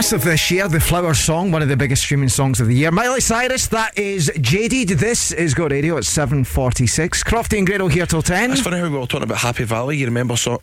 Massive this year. The Flower Song, one of the biggest streaming songs of the year. Miley Cyrus, that is Jaded. This is Go Radio at 7.46. Crofty and Grado here till 10. That's funny how we were talking about Happy Valley. You remember so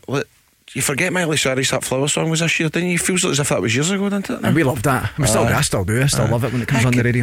you forget Miley Cyrus that flower song was this year, didn't you? It feels as if that was years ago, didn't it? And we loved that. I, still, Aye. I still do. I still Aye. love it when it comes I on the radio.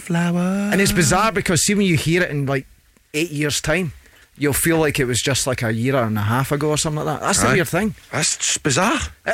flower. And it's bizarre because see when you hear it in like eight years' time, you'll feel like it was just like a year and a half ago or something like that. That's the Aye. weird thing. That's just bizarre.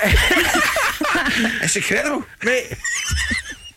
it's incredible. Mate.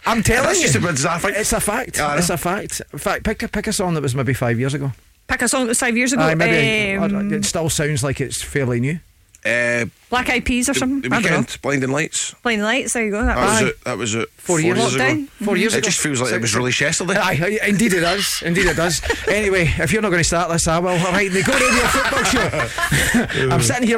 I'm telling That's you. just a bizarre thing. It's a fact. Yeah, I it's a fact. In fact, pick a, pick a song that was maybe five years ago. Pick a song that was five years ago. Aye, maybe Um, it still sounds like it's fairly new. Uh, Black Eyed Peas or something. the I don't know. Weeknd, blinding lights. Blinding Lights. There you go. That, That was it. That was it. Four years ago. Lockdown. Four years ago. it ago. just feels like it was released yesterday. Aye, aye, indeed it does. Indeed it does. anyway, if you're not going to start this, I will. All right, the Go Radio Football Show. I'm sitting here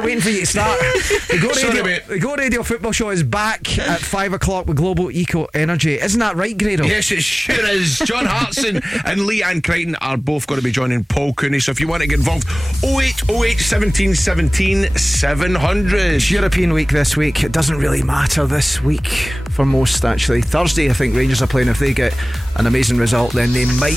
waiting for you to start. The Go Sorry, Radio, mate. the Go Radio Football Show is back at five o'clock with Global Eco Energy. Isn't that right, Grado? Yes, it sure is. John Hartson and Leanne Crichton are both going to be joining Paul Cooney. So if you want to get involved, 0808 17 17 700. It's European week this week. It doesn't really matter this week for most, actually. Thursday, I think Rangers are playing. If they get an amazing result, then they might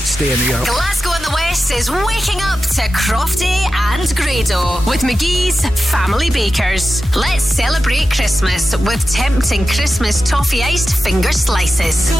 stay in the Europe. Glasgow in the West is waking up to Crofty and Grado with McGhee's Family Bakers. Let's celebrate Christmas with tempting Christmas toffee iced finger slices.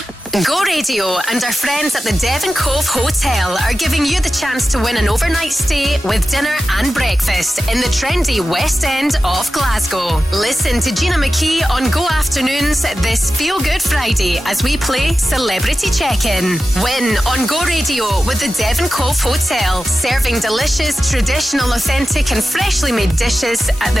Go Radio and our friends at the Devoncove Hotel are giving you the chance to win an overnight stay with dinner and breakfast in the trendy West End of Glasgow. Listen to Gina McKee on Go Afternoons this Feel Good Friday as we play Celebrity Check In. Win on Go Radio with the Devoncove Hotel, serving delicious, traditional, authentic, and freshly made dishes at the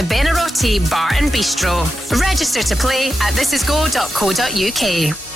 Benarotti Bar and Bistro. Register to play at thisisgo.co.uk.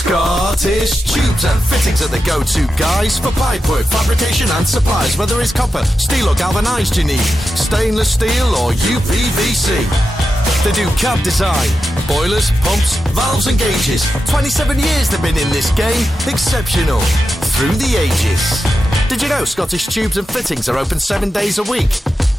Scottish Tubes and Fittings are the go-to guys for pipework, fabrication and supplies. Whether it's copper, steel or galvanised you need, stainless steel or UPVC. They do CAD design, boilers, pumps, valves and gauges. 27 years they've been in this game. Exceptional. Through the ages. Did you know Scottish Tubes and Fittings are open seven days a week?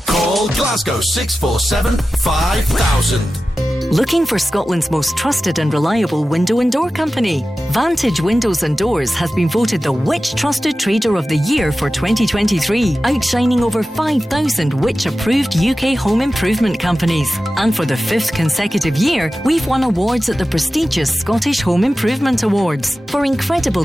Call Glasgow 647 5000. Looking for Scotland's most trusted and reliable window and door company? Vantage Windows and Doors has been voted the Which Trusted Trader of the Year for 2023, outshining over 5,000 Which approved UK home improvement companies. And for the fifth consecutive year, we've won awards at the prestigious Scottish Home Improvement Awards. For incredible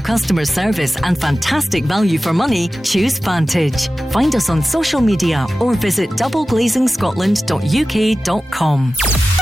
customer service and fantastic value for money, choose Vantage. Find us on social media or visit doubleglazing.scotland.uk.com.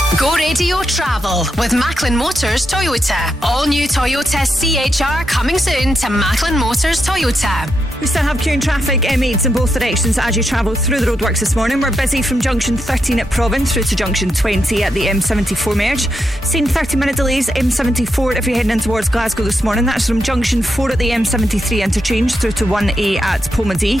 Go Radio Travel with Macklin Motors Toyota. All new Toyota CHR coming soon to Macklin Motors Toyota. We still have queuing traffic eh, M8s in both directions as you travel through the roadworks this morning. We're busy from junction 13 at Provan through to junction 20 at the M74 merge. Seen 30 minute delays M74 if you're heading in towards Glasgow this morning. That's from junction 4 at the M73 interchange through to 1A at Polmadie.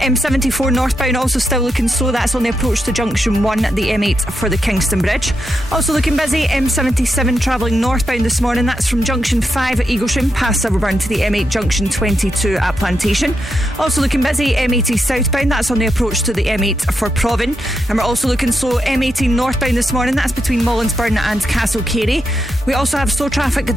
M74 northbound also still looking slow. That's on the approach to junction 1 at the M8 for the Kingston Bridge. Also looking busy M77 travelling northbound this morning. That's from junction 5 at Eaglesham past Silverburn to the M8 junction 22 at Plantation. Also looking busy M80 southbound. That's on the approach to the M8 for Provan. And we're also looking slow M80 northbound this morning. That's between Mollinsburn and Castlecary. We also have slow traffic at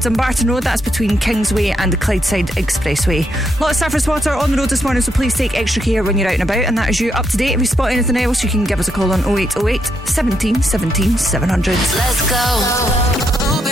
Dumbarton Road. That's between Kingsway and the Clydeside Expressway. A lot of surface water on the road this morning, so please take extra care when you're out and about. And that is you up to date. If you spot anything else, you can give us a call on 0808 17 17 700. Let's go. Oh,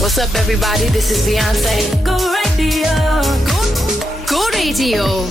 What's up, everybody? This is Beyonce. Go radio. Go, Go Radio.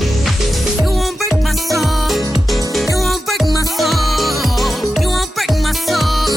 You won't break my soul. You won't break my soul. You won't break my soul.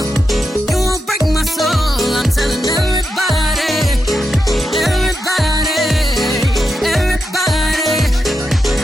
You won't break my soul. I'm telling everybody. Everybody. Everybody.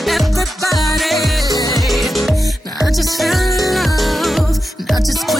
Everybody. Now I just fell in love. I just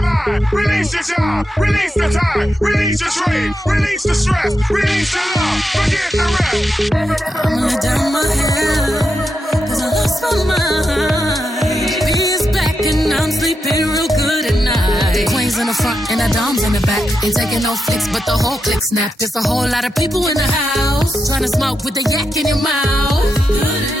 release your job, release the time, release your release the stress, release the love, forget the rest. I'm gonna down my head, cause I lost my mind. Being's back and I'm sleeping real good at night. The Queens in the front and the doms in the back. Ain't taking no flicks, but the whole click snap. There's a whole lot of people in the house. Trying to smoke with the yak in your mouth.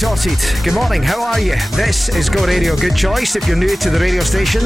Sorted. Good morning, how are you? This is Go Radio, good choice. If you're new to the radio station,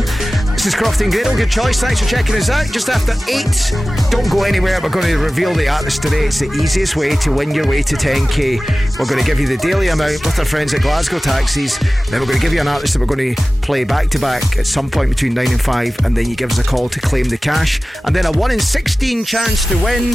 this is Crofty and Grado, good choice. Thanks for checking us out. Just after 8, don't go anywhere. We're going to reveal the artist today. It's the easiest way to win your way to 10k. We're going to give you the daily amount with our friends at Glasgow Taxis. Then we're going to give you an artist that we're going to play back to back at some point between 9 and 5, and then you give us a call to claim the cash. And then a 1 in 16 chance to win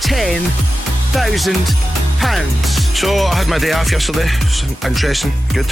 £10,000. So I had my day off yesterday. It's interesting, good.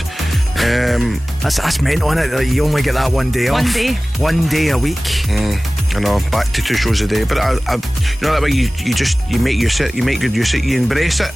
Um, that's that's meant on it. That you only get that one day One off. day. One day a week. Mm, I know, back to two shows a day. But I, I, you know that way you, you just you make your sit, you make good use it, you embrace it,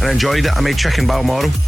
and I enjoyed it. I made chicken balmoral.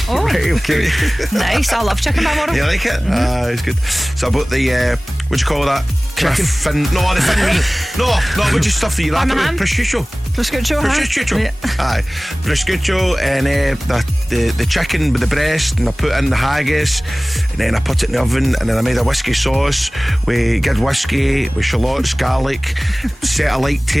Oh. right, okay. nice. I love chicken balmoral. You like it? Ah, it's good. So I bought the uh, what do you call that? Chicken. Fin, no, the fin meat. No, no, do you stuff that you wrap it with? Prosciutto. Prosciutto. Prosciutto. Yeah. Aye. Prosciutto and uh, the, the the chicken with the breast and I put in the haggis and then I put it in the oven and then I made a whiskey sauce with good whiskey with shallots, garlic, set a light to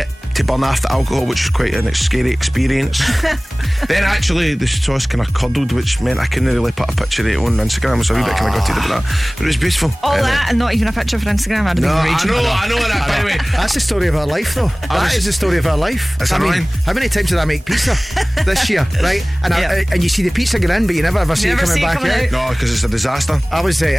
it to burn off the alcohol, which was quite a scary experience. then actually the sauce kind of curdled, which meant I couldn't really put a picture of it on Instagram. I was a wee bit kind of gutted about that, but it was beautiful. All And, uh, that and not even a picture for Instagram. I'd have No, been I know, I know that. By the way, That's the story of our life, though. That is was- the story of our life. That's I mean, annoying. how many times did I make pizza this year, right? And I, Yeah. and you see the pizza get in, but you never ever see Never it coming see it back coming out. out. no, because it's a disaster. I was uh,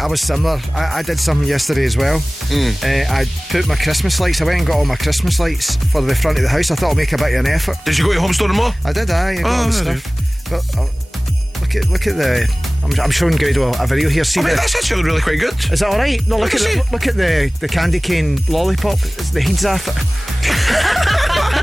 I was similar. I, I did something yesterday as well. Mm. Uh, I put my Christmas lights. I went and got all my Christmas lights for the front of the house. I thought I'd make a bit of an effort. Did you go to your Home Store and More? I did. I, I got all Oh, the stuff. But uh, look at look at the. I'm, I'm showing Grado a video here. See the. that's actually really quite good. Is that all right? No, look Look at the, look at the the candy cane lollipop. It's the heads off it.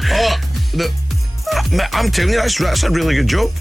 Oh, the, I'm telling you, that's that's a really good joke.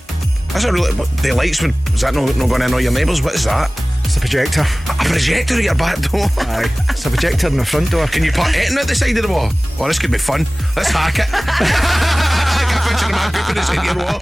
That's a really. The lights would. Is that not, not going to annoy your neighbours? What is that? It's a projector. A projector at your back door. Aye, it's a projector in the front door. Can you put anything at the side of the wall? Oh, this could be fun. Let's hack it. Get a picture of my group at the side of your wall.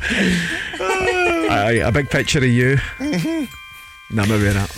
Aye, a big picture of you. Mm-hmm. No, maybe not.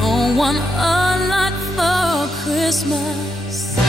Don't want a lot for Christmas.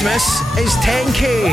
Christmas is 10k.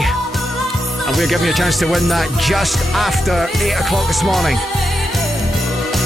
And we're giving you a chance to win that just after 8 o'clock this morning.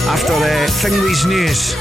After the Thingley's news.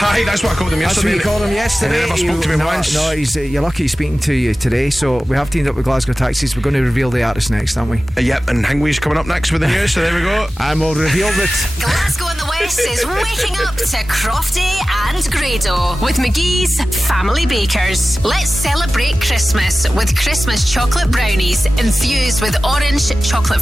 Hi, that's what I called him That's what yesterday. you called him yesterday. And he never spoke to me no, once. No, he's, uh, you're lucky he's speaking to you today. So we have teamed up with Glasgow Taxis. We're going to reveal the artist next, aren't we? Uh, yep, and Hingway's coming up next with the news, so there we go. And we'll reveal that. Glasgow West is waking up to Crofty and Grado with McGhee's Family Bakers. Let's celebrate Christmas with Christmas chocolate brownies infused with orange chocolate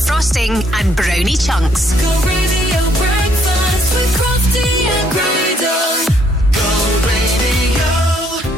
frosting and brownie chunks.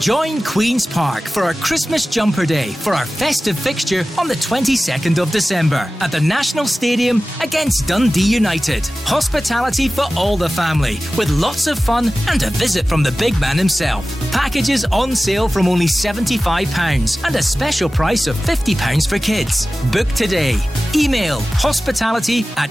Join Queen's Park for our Christmas Jumper Day for our festive fixture on the 22nd of December at the National Stadium against Dundee United. Hospitality for all the family with lots of fun and a visit from the big man himself. Packages on sale from only £75 and a special price of £50 for kids. Book today. Email hospitality at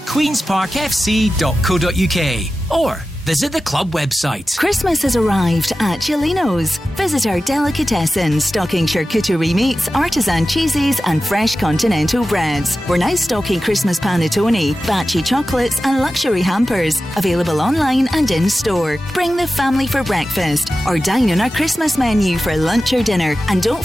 queensparkfc.co.uk or visit the club website. Christmas has arrived at Celino's. Visit our delicatessen stocking charcuterie meats, artisan cheeses, and fresh continental breads. We're now stocking Christmas panettone, Baci chocolates, and luxury hampers. Available online and in store. Bring the family for breakfast or dine on our Christmas menu for lunch or dinner. And don't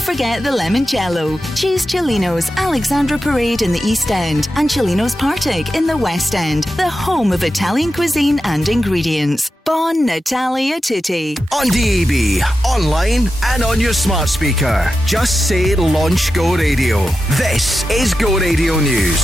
forget the limoncello. Choose Celino's Alexandra Parade in the East End and Celino's Partick in the West End, the home of Italian cuisine and ingredients. Bon Natalia Tutti. On DAB, online, and on your smart speaker. Just say Launch Go Radio. This is Go Radio News.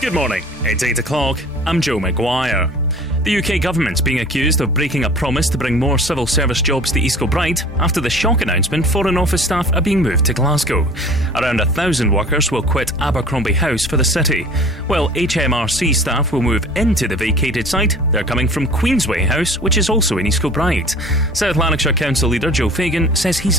Good morning. It's 8 o'clock. I'm Joe McGuire. The UK government's being accused of breaking a promise to bring more civil service jobs to East Kilbride after the shock announcement Foreign Office staff are being moved to Glasgow. Around a thousand workers will quit Abercrombie House for the city. While HMRC staff will move into the vacated site, they're coming from Queensway House, which is also in East Kilbride. South Lanarkshire Council leader Joe Fagan says he's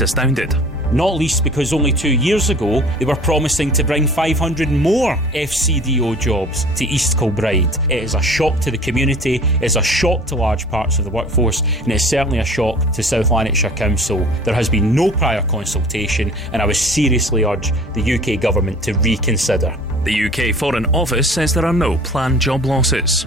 astounded. Not least because only two years ago they were promising to bring 500 more FCDO jobs to East Kilbride. It is a shock to the community, it is a shock to large parts of the workforce, and it's certainly a shock to South Lanarkshire Council. There has been no prior consultation, and I would seriously urge the UK government to reconsider. The UK Foreign Office says there are no planned job losses.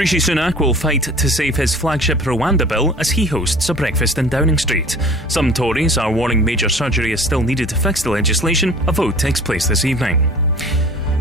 Rishi Sunak will fight to save his flagship Rwanda bill as he hosts a breakfast in Downing Street. Some Tories are warning major surgery is still needed to fix the legislation. A vote takes place this evening.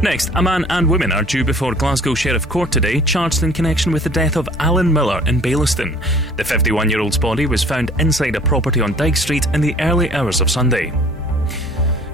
Next, a man and woman are due before Glasgow Sheriff Court today, charged in connection with the death of Alan Miller in Baillieston. The 51 year old's body was found inside a property on Dyke Street in the early hours of Sunday.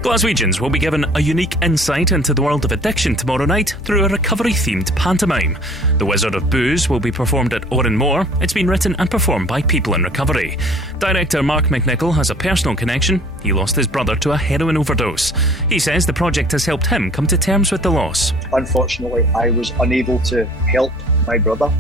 Glaswegians will be given a unique insight into the world of addiction tomorrow night through a recovery themed pantomime. The Wizard of Booze will be performed at Òran Mór. It's been written and performed by people in recovery. Director Mark McNichol has a personal connection. He lost his brother to a heroin overdose. He says the project has helped him come to terms with the loss. Unfortunately, I was unable to help my brother.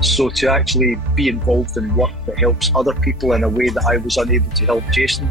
So to actually be involved in work that helps other people in a way that I was unable to help Jason,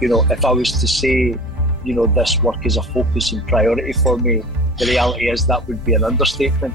you know, if I was to say, you know, this work is a focus and priority for me, the reality is that would be an understatement.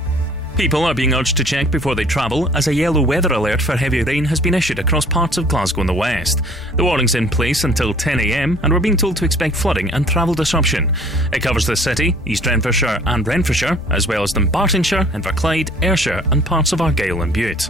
People are being urged to check before they travel as a yellow weather alert for heavy rain has been issued across parts of Glasgow in the west. The warning's in place until 10am and we're being told to expect flooding and travel disruption. It covers the city, East Renfrewshire and Renfrewshire, as well as Dunbartonshire, Inverclyde, Ayrshire and parts of Argyll and Bute.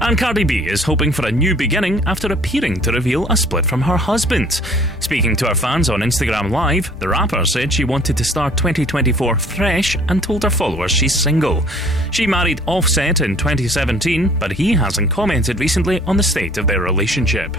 And Cardi B is hoping for a new beginning after appearing to reveal a split from her husband. Speaking to her fans on Instagram Live, the rapper said she wanted to start 2024 fresh and told her followers she's single. She married Offset in 2017, but he hasn't commented recently on the state of their relationship.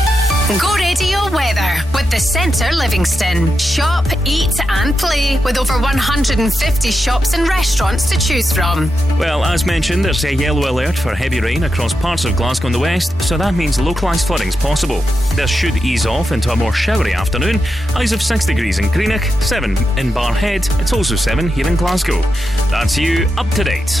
Go Radio Weather with the Centre Livingston. Shop, eat, and play with over 150 shops and restaurants to choose from. Well, as mentioned, there's a yellow alert for heavy rain across parts of Glasgow in the west, so that means localised flooding is possible. This should ease off into a more showery afternoon. Highs of 6 degrees in Greenock, 7 in Barrhead. It's also 7 here in Glasgow. That's you up to date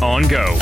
on Go.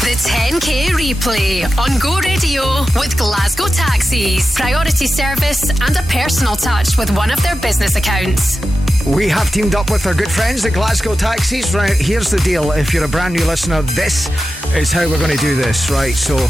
The 10K replay on Go Radio with Glasgow Taxis. Priority service and a personal touch with one of their business accounts. We have teamed up with our good friends at Glasgow Taxis. Right, here's the deal. If you're a brand new listener, this is how we're going to do this, right? So,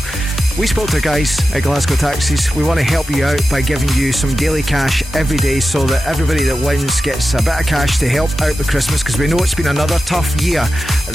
we spoke to guys at Glasgow Taxis. We want to help you out by giving you some daily cash every day so that everybody that wins gets a bit of cash to help out the Christmas because we know it's been another tough year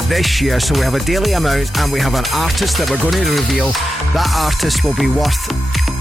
this year. So, we have a daily amount and we have an artist that we're going to reveal. That artist will be worth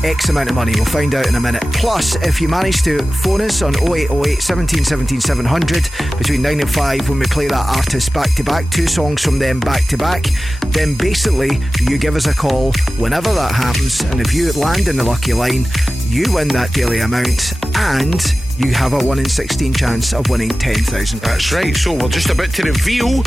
X amount of money. We'll find out in a minute. Plus, if you manage to phone us on 0808 17 17 700 between 9 and 5 when we play that artist back to back, two songs from them back to back, then basically you give us a call whenever that happens. And if you land in the lucky line, you win that daily amount and you have a 1 in 16 chance of winning 10,000. That's right. So we're just about to reveal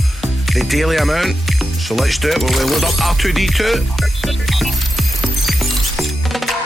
the daily amount. So let's do it. We'll load up R2D2.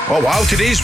Oh wow, today's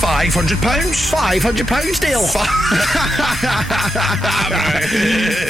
five hundred pounds. Five hundred pounds, Dale.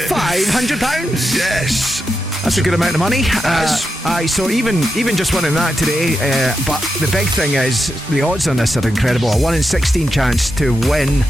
Five hundred pounds. Yes. That's a good amount of money. Uh, aye, so even even just winning that today, uh, but the big thing is the odds on this are incredible. A one in sixteen chance to win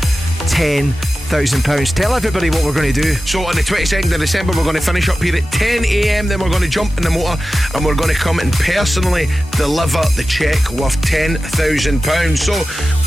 ten thousand pounds. Tell everybody what we're going to do. So on the 22nd of December, we're going to finish up here at 10 a.m. Then we're going to jump in the motor and we're going to come and personally deliver the cheque worth £10,000. So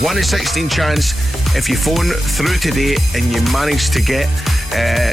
1 in 16 chance if you phone through today and you manage to get. Uh,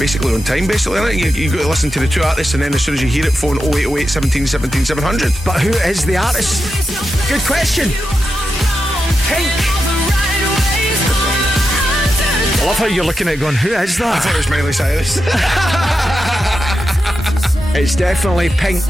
Basically on time, basically? You, you got to listen to the two artists, and then as soon as you hear it, phone 0808 17 17 700. But who is the artist? Good question. Pink. I love how you're looking at it going, who is that? I thought it was Miley Cyrus. It's definitely Pink.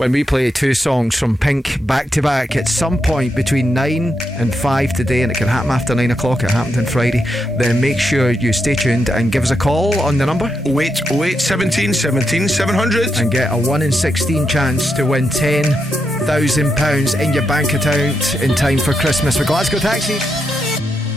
When we play two songs from Pink back to back at some point between 9 and 5 today, and it can happen after 9 o'clock, it happened on Friday, then make sure you stay tuned and give us a call on the number 0808 17 17 700 and get a 1 in 16 chance to win £10,000 in your bank account in time for Christmas with Glasgow Taxi.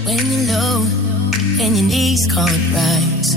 When you're low and your knees can't rise,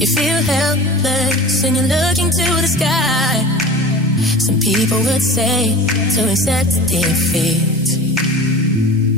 you feel helpless and you're looking to the sky. Some people would say to accept defeat.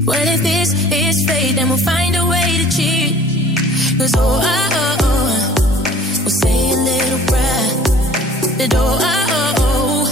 Well, if this is fate, then we'll find a way to cheat. Cause oh, oh, oh, oh, we'll say a little prayer. The door, oh, oh, oh,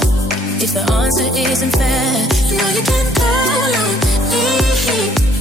if the answer isn't fair, you know you can call on me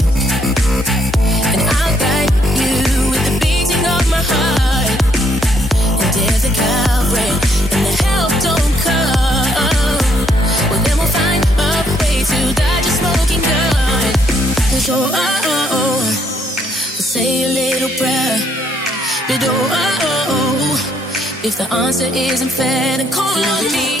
answer isn't fair, then call on me.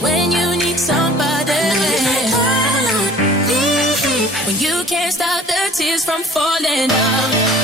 When you need somebody, when you can't stop the tears from falling down.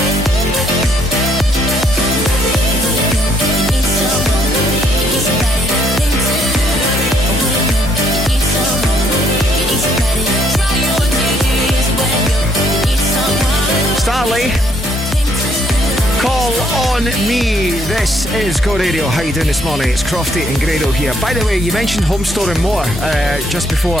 On me. This is Go Radio. How you doing this morning? It's Crofty and Grado here. By the way, you mentioned Home Store and more uh, just before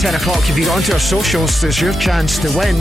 10 o'clock. If you go onto our socials, there's your chance to win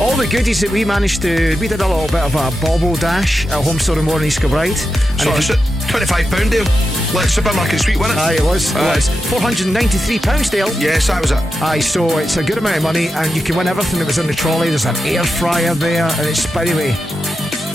all the goodies that we managed to. We did a little bit of a bobble dash at Home Store and more in East Kilbride. And So it's a £25 deal. Let supermarket sweet win it. Aye, it was. It Aye. was. £493 Dale. Yes, that was it. Aye, so it's a good amount of money and you can win everything that was in the trolley. There's an air fryer there and it's, by the way,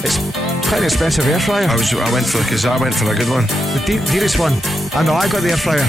it's quite an expensive air fryer. I was. I went for because I went for a good one. The de- dearest one. I know, I got the air fryer.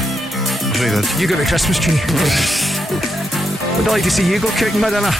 You did. You got the Christmas tree. Would I like to see you go cooking my dinner?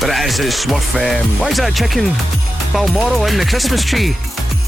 But it is. It's worth. Um, Why is that chicken Balmoral in the Christmas tree?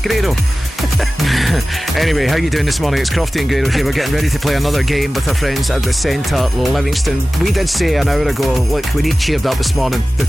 Grado. anyway, how you doing this morning? It's Crofty and Grado here. We're getting ready to play another game with our friends at the Centre Livingston. We did say an hour ago, look, we need cheered up this morning. The,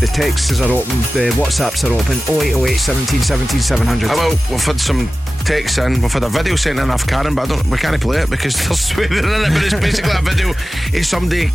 the texts are open, the WhatsApps are open. 0808 17 17 700. Ah, well, we've had some texts in. We've had a video sent in off Karen, but I don't. We can't play it because there's swearing in it. But it's basically a video. Is somebody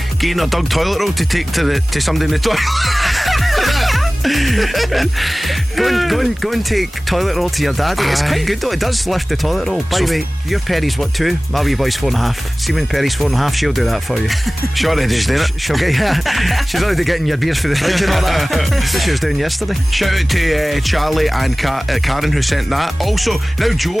getting a dog toilet roll to take to the to somebody in the toilet. Go and, go, and, go and take toilet roll to your daddy. It's quite good though. It does lift the toilet roll. By So- the way, your Perry's what two? My wee boy's four and a half. When Perry's four and a half, she'll do that for you. She already it. She'll get yeah. She's already getting your beers for the fridge and all that. That's what she was doing yesterday. Shout out to uh, Charlie and Ka- uh, Karen who sent that. Also, now Joe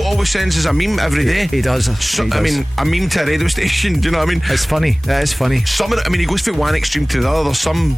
always sends us a meme every day. He does. So, he I mean, a meme to a radio station. Do you know what I mean? It's funny. That is funny. Some of it, I mean, he goes from one extreme to the other. There's some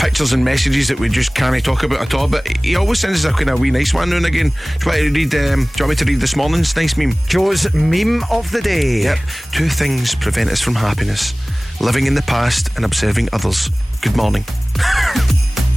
pictures and messages that we just can't talk about at all. But he always sends us a kind of wee nice one now and again. Do you want, to read, um, do you want me to read this morning's nice meme? Joe's meme of the day. Yep. Two things prevent us from happiness living in the past and observing others. Good morning.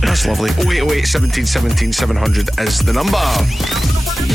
That's lovely. 0808 17 17 700 is the number.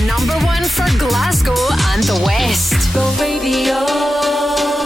Number one for Glasgow and the West. Go radio.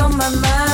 On my mind.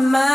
mamá.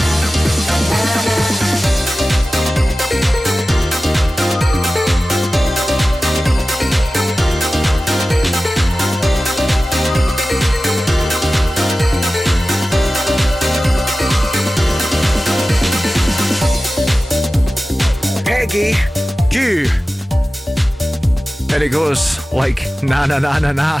And it goes like na na na na na.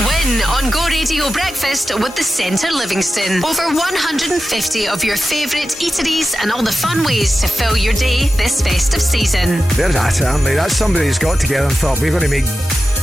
Win on Go Radio Breakfast with the Centre Livingston. Over 150 of your favourite eateries and all the fun ways to fill your day this festive season. They're at it, aren't they? That's somebody who's got together and thought we're going to make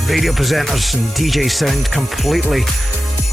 radio presenters and DJs sound completely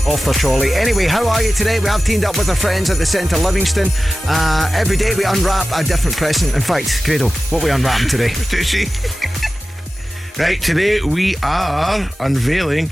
off their trolley. Anyway, how are you today? We have teamed up with our friends at the Centre Livingston. Uh, every day we unwrap a different present. In fact, Grado, what we unwrapping today? Tushy. Right, today we are unveiling.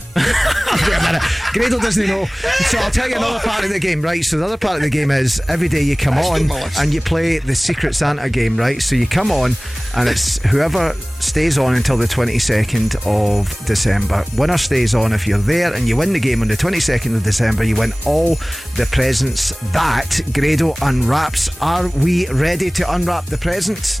Wait a minute. Grado doesn't know. So I'll tell you another part of the game, right? So the other part of the game is every day you come on not my list. and you play the Secret Santa game, right? So you come on and it's whoever stays on until the 22nd of December. Winner stays on if you're there and you win the game on the 22nd of December. You win all the presents that Grado unwraps. Are we ready to unwrap the presents?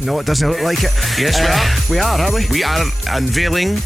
No, it doesn't look like it. Yes, Uh, we are. We are, are we? We are unveiling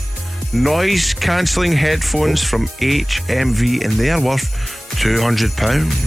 noise cancelling headphones from HMV, and they are worth. £200.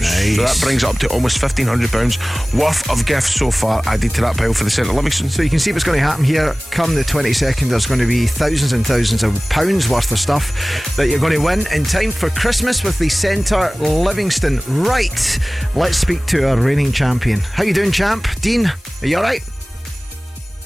Nice. So that brings it up to almost £1,500 worth of gifts so far added to that pile for the Centre Livingston. So you can see what's going to happen here. Come the 22nd, there's going to be thousands and thousands of pounds worth of stuff that you're going to win in time for Christmas with the Centre Livingston. Right, let's speak to our reigning champion. How you doing, champ? Dean, are you all right?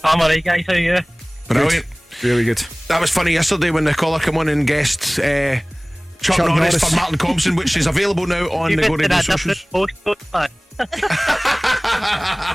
I'm alright, guys. How are you? Brilliant. Really good. That was funny yesterday when the caller came on and guessed uh, Chuck, Chuck Norris, Norris. for Martin Compston, which is available now on You the Go went Radio socials. different.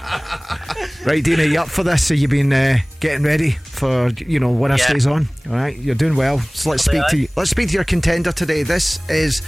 Right, Dina, are you up for this? Have you been uh, getting ready for you know winner Yeah. stays on? All right, you're doing well. So let's speak to you. Let's speak to your contender today. This is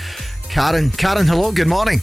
Karen. Karen, hello. Good morning.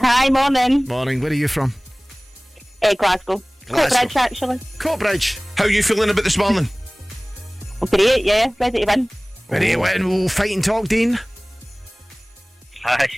Hi, morning. Morning. Where are you from? Uh, Glasgow. Glasgow. Coatbridge, actually. Coatbridge. How are you feeling about this morning? Great, yeah. Ready to win. Ready to win? We'll fight and talk, Dean. Hi.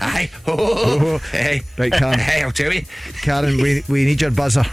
Aye. Oh, hey. Right, Karen. Hey, I'll tell you. Karen, we, we need your buzzer.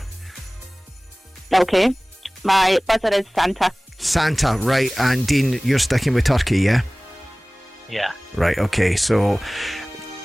Okay. My buzzer is Santa. Santa, right? And Dean, you're sticking with Turkey, yeah? yeah. Right, okay. So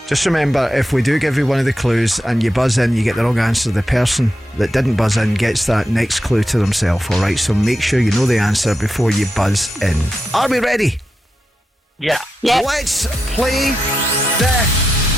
just remember if we do give you one of the clues and you buzz in, you get the wrong answer, the person that didn't buzz in gets that next clue to themselves, all right? So make sure you know the answer before you buzz in. Are we ready? Yeah. Yeah. Let's play the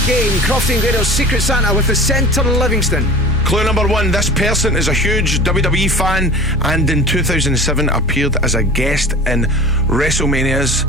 game. Crofty and Grado's Secret Santa with the Centre Livingston. Clue number one this person is a huge WWE fan and in 2007 appeared as a guest in WrestleManias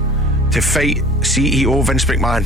to fight CEO Vince McMahon.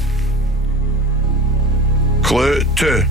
Clue two.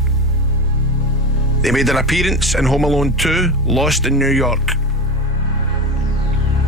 They made an appearance in Home Alone 2 Lost in New York.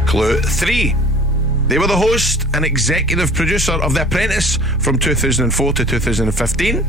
Clue three. They were the host and executive producer of The Apprentice from 2004 to 2015.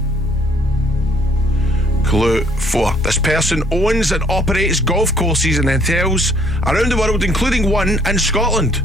Clue 4. This person owns and operates golf courses and hotels around the world, including one in Scotland.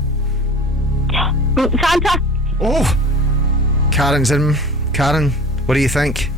Santa. Oh. Karen's in. Karen, what do you think?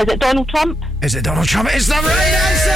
Is it Donald Trump? Is it Donald Trump? It's the right answer!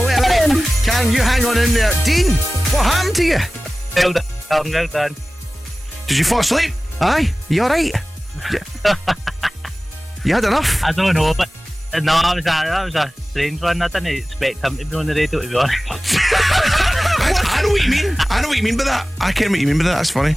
Oh, wait a minute. Karen, you hang on in there. Dean, what happened to you? Well done. Um, well done. Did you fall asleep? Aye, you alright? You had enough? I don't know, but uh, no, that was a that was a strange one. I didn't expect him to be on the radio, to be honest. I, I know what you mean. I know what you mean by that. I can what you mean by that. That's funny.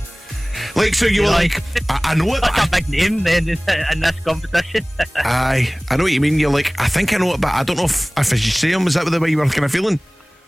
Like, so you were know, like, I, I know it, but Such a big name then in this competition. Aye, I know what you mean. You're like, I think I know it, but I don't know if, if I should say him. Is that the way you were kind of feeling?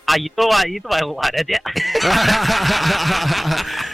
Ah, you know what? You know what I look like an idiot.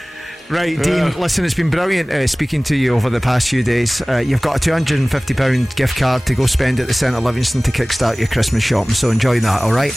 Right, Dean, listen, it's been brilliant uh, speaking to you over the past few days. Uh, you've got a £250 gift card to go spend at the Centre Livingston to kickstart your Christmas shopping, so enjoy that, alright?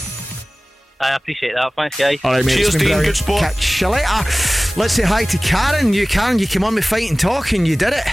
I appreciate that. Thanks, guys. All right, mate. Cheers, Dean. Good sport. Catch you later. Ah, let's say hi to Karen. You, Karen, you came on with Fight and Talk and you did it.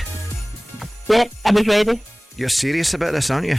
Yeah, I was ready. You're serious about this, aren't you?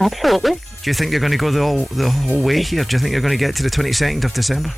Absolutely. Do you think you're going to go the whole, the whole way here? Do you think you're going to get to the 22nd of December?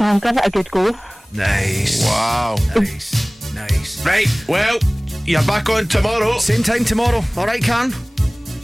Oh, I'll give it a good go. Nice. Wow. Nice. Nice. Right, well, you're back on tomorrow. Same time tomorrow. All right, Karen?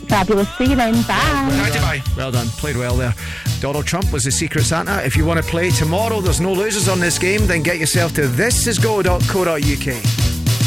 Fabulous. See you then. Bye. Bye. Well done. Played well there. Donald Trump was the Secret Santa. If you want to play tomorrow, there's no losers on this game, then get yourself to thisisgo.co.uk.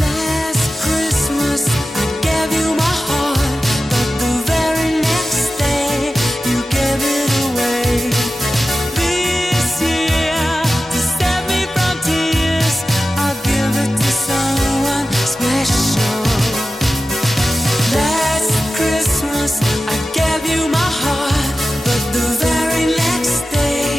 Last Christmas,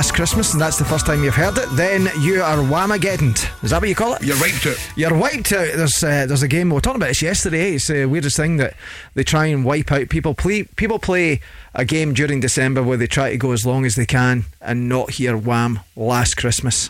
last Christmas, and that's the first time you've heard it, then you are Whamageddon. Is that what you call it? You're wiped out. You're wiped out. There's uh, there's a game we were talking about this yesterday. It's the weirdest thing that they try and wipe out people. Play, people play a game during December where they try to go as long as they can and not hear Wham last Christmas,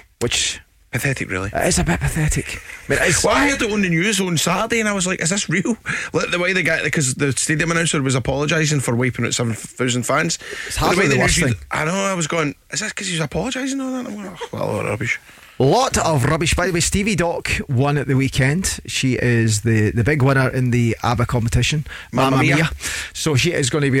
which Pathetic, really. it is a bit pathetic. I mean, it's, Well, I heard it on the news on Saturday, and I was like, "Is this real?" Like the way the guy, because the stadium announcer was apologising for wiping out seven thousand fans. It's hardly the worst thing. I know. I was going, "Is this because he's apologising on that?" I'm going, oh, "Well, rubbish." Lot of rubbish. By the way, Stevie Doc won at the weekend. She is the, the big winner in the ABBA competition, Mamma Mamma Mia. Mia. So she is going to be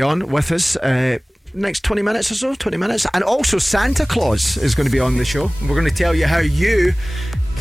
on with us uh, next 20 minutes or so, 20 minutes. And also Santa Claus is going to be on the show. We're going to tell you how you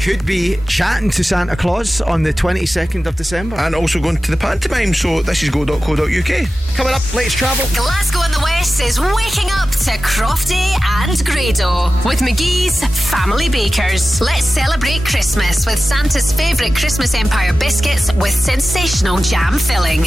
could be chatting to Santa Claus on the 22nd of December. And also going to the pantomime. So this is go.co.uk. Coming up, let's travel. Glasgow and the West is waking up to Crofty and Grado with McGhee's Family Bakers. Let's celebrate Christmas with Santa's favourite Christmas Empire biscuits with sensational jam filling.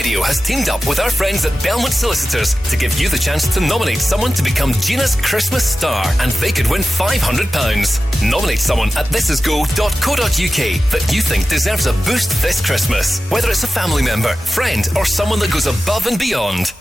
Radio has teamed up with our friends at Belmont Solicitors to give you the chance to nominate someone to become Gina's Christmas star, and they could win £500. Nominate someone at thisisgo.co.uk that you think deserves a boost this Christmas, whether it's a family member, friend, or someone that goes above and beyond.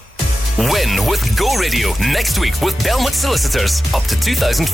Win with Go Radio next week with Belmont Solicitors. Up to £2,500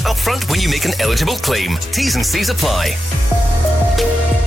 upfront when you make an eligible claim. T's and C's apply.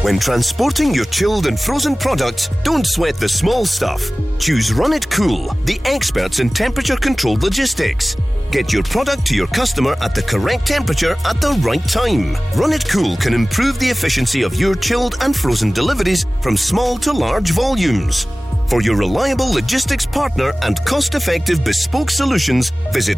When transporting your chilled and frozen products, don't sweat the small stuff. Choose Run It Cool, the experts in temperature controlled logistics. Get your product to your customer at the correct temperature at the right time. Run It Cool can improve the efficiency of your chilled and frozen deliveries from small to large volumes. For your reliable logistics partner and cost effective bespoke solutions, visit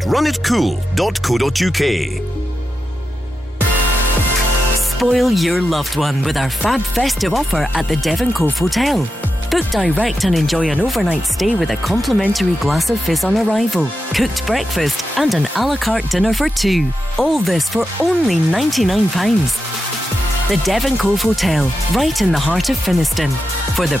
runitcool.co.uk. Spoil your loved one with our fab festive offer at the Devoncove Hotel. Book direct and enjoy an overnight stay with a complimentary glass of fizz on arrival, cooked breakfast, and an a la carte dinner for two. All this for only £99. The Devoncove Hotel, right in the heart of Finnieston. For the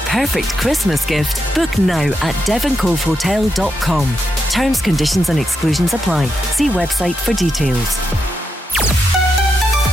perfect Christmas gift, book now at devoncovehotel.com. Terms, conditions, and exclusions apply. See website for details.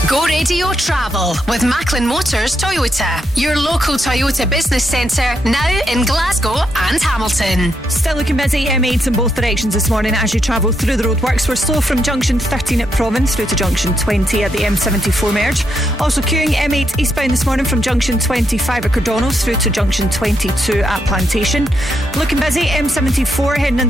Go Radio Travel with Macklin Motors Toyota, your local Toyota business centre now in Glasgow and Hamilton. Still looking busy, M8s in both directions this morning as you travel through the roadworks. We're slow from junction 13 at Provan through to junction 20 at the M74 merge. Also queuing uh, M8 eastbound this morning from junction 25 at Cardonald through to junction 22 at Plantation. Looking busy, M74 heading in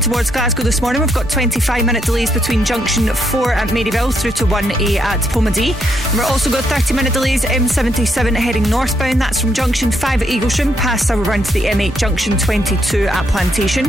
towards Glasgow this morning. We've got 25 minute delays between junction 4 at Maryville through to 1A at Polmadie. We've also got 30 minute delays at M77 heading northbound. That's from junction 5 at Eaglesham past our run to the M8 junction 22 at Plantation.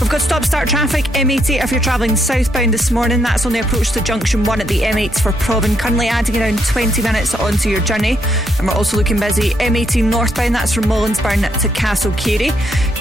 We've got stop start traffic M80 if you're travelling southbound this morning. That's on the approach to junction 1 at the M8 for Provan. Currently adding around 20 minutes onto your journey. And we're also looking busy M80 northbound. That's from Mollinsburn to Castlecary.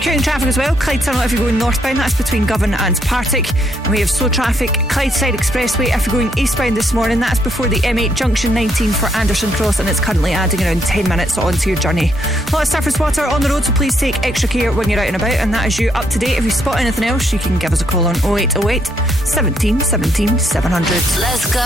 Queuing traffic as well. Clyde Tunnel if you're going northbound. That's between Govan and Partick. And we have slow traffic. Clydeside Expressway if you're going eastbound this morning. That's before the M8 junction 19 for Anderston Cross. And it's currently adding around 10 minutes onto your journey. A lot of surface water on the road, so please take extra care when you're out and about. And that is you up to date. If you spot anything else, you can give us a call on 0808 17 17 700. Let's go.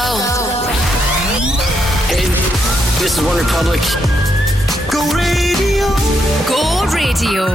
Hey, this is OneRepublic. Go radio. Go Radio.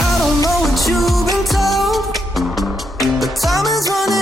I don't know what you've been told, but time is running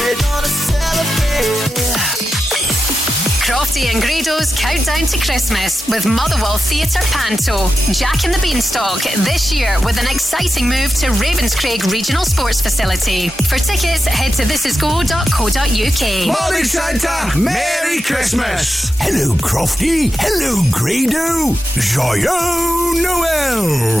an exciting move to Ravenscraig Regional Sports Facility. For tickets, head to thisisgo.co.uk. Molly Santa, Merry Christmas. Hello, Crofty. Hello, Grado. Joyeux Noel.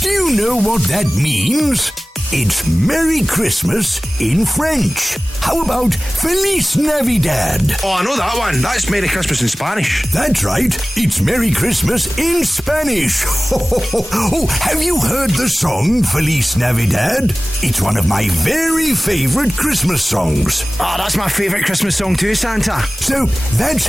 Do you know what that means? It's Merry Christmas in French. How about Feliz Navidad? Oh, I know that one. That's Merry Christmas in Spanish. That's right. It's Merry Christmas in Spanish. oh, have you heard the song Feliz Navidad? It's one of my very favorite Christmas songs. Oh, that's my favourite Christmas song too, Santa. So that's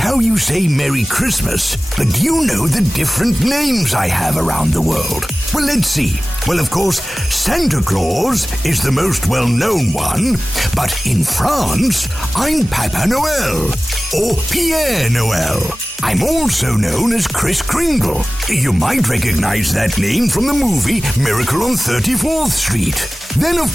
how you say Merry Christmas. But do you know the different names I have around the world? Well, let's see. Well, of course, Santa Claus is the most well known one, but in France, I'm Papa Noel or Pierre Noel. I'm also known as Kris Kringle. You might recognize that name from the movie Miracle on 34th Street. Then, of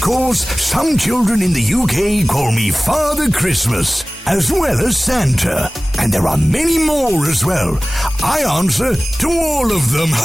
course, some children in the UK call me Father Christmas, as well as Santa. And there are many more as well. I answer to all of them.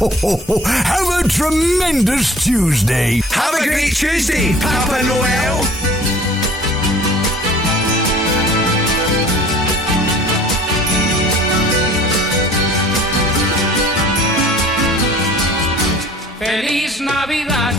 Have a tremendous Tuesday. Have a great Tuesday, Papa Noel. Feliz Navidad.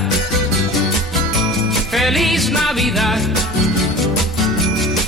Feliz Navidad.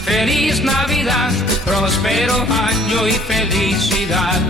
Feliz Navidad. Próspero año y felicidad.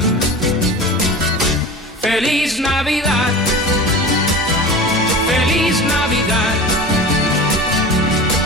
Feliz Navidad. Feliz Navidad.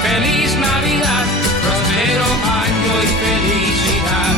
Feliz Navidad. Próspero año y felicidad.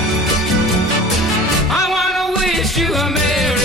I wanna wish you a Merry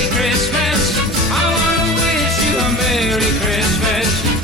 Merry Christmas.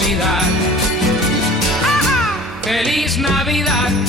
Felicidad. Feliz Navidad.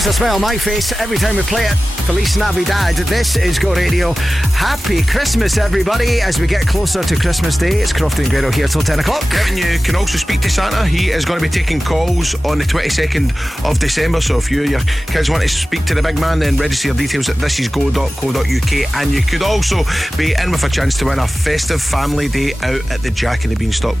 Puts a smile on my face every time we play it. Feliz Navidad. This is Go Radio. Happy Christmas, everybody, as we get closer to Christmas Day. It's Crofty and Grado here till 10 o'clock. Yeah, and you can also speak to Santa. He is going to be taking calls on the 22nd of December. So if you or your kids want to speak to the big man, then register your details at thisisgo.co.uk. And you could also be in with a chance to win a festive family day out at the Jack and the Beanstalk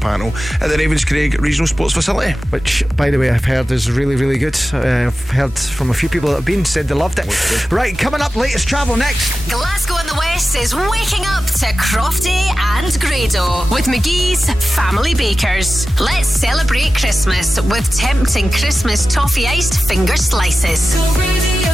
panel at the Ravenscraig Regional Sports Facility. Which, by the way, I've heard is really, really good. Uh, I've heard from a few people that have been, said they loved it. Right, coming up, latest travel next. Glasgow in the West is waking up to Crofty and Grado with McGhee's Family Bakers. Let's celebrate Christmas with tempting Christmas toffee iced finger slices. Go Radio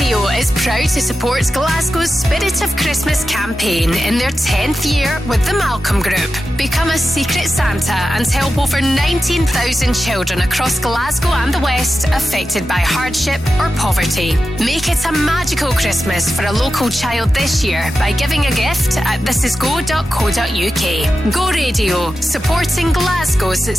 is proud to support Glasgow's Spirit of Christmas campaign in their 10th year with the Malcolm Group. Become a secret Santa and help over 19,000 children across Glasgow and the West affected by hardship or poverty. Make it a magical Christmas for a local child this year by giving a gift at thisisgo.co.uk. Go Radio, supporting Glasgow's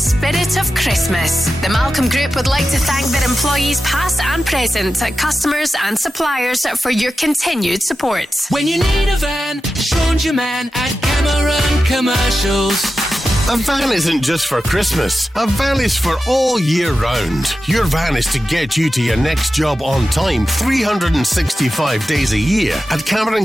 Spirit of Christmas. The Malcolm Group would like to thank their employees past and present, customers and suppliers for your continued support. When you need a van, Sean's your man at Cameron Commercials. A van isn't just for Christmas. A van is for all year round. Your van is to get you to your next job on time 365 days a year. At Cameron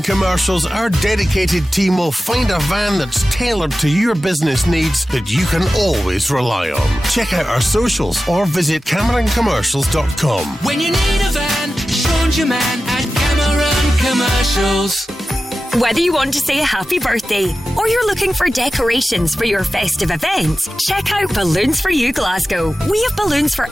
Commercials, our dedicated team will find a van that's tailored to your business needs that you can always rely on. Check out our socials or visit CameronCommercials.com. When you need a van, Sean's your man at Cameron Commercials. Whether you want to say a happy birthday or you're looking for decorations for your festive events, check out Balloons for You Glasgow. We have balloons for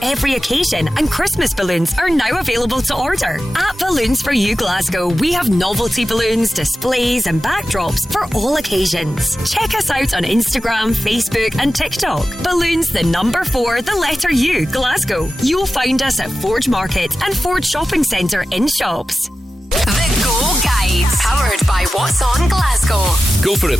every occasion, and Christmas balloons are now available to order. At Balloons for You Glasgow, we have novelty balloons, displays, and backdrops for all occasions. Check us out on Instagram, Facebook, and TikTok. Balloons the number four, the letter U, Glasgow. You'll find us at Forge Market and Forge Shopping Centre in shops. The Go Guide, powered by What's On Glasgow. Go for it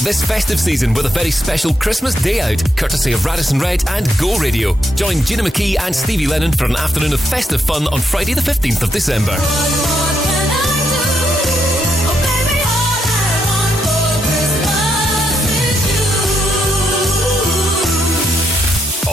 this festive season with a very special Christmas day out, courtesy of Radisson Red and Go Radio. Join Gina McKee and Stevie Lennon for an afternoon of festive fun on Friday, the 15th of December.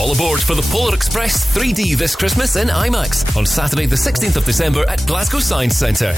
All aboard for the Polar Express 3D this Christmas in IMAX on Saturday, the 16th of December at Glasgow Science Centre.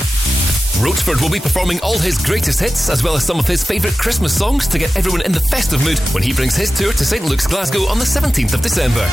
Roachford will be performing all his greatest hits as well as some of his favourite Christmas songs to get everyone in the festive mood when he brings his tour to St Luke's Glasgow on the 17th of December.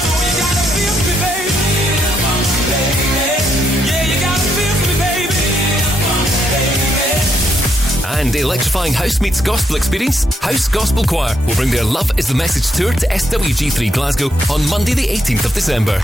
Unifying house meets gospel experience, House Gospel Choir will bring their Love is the Message tour to SWG3 Glasgow on Monday, the 18th of December.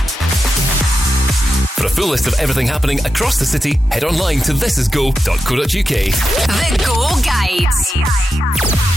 For a full list of everything happening across the city, head online to thisisgo.co.uk. The Go Guides.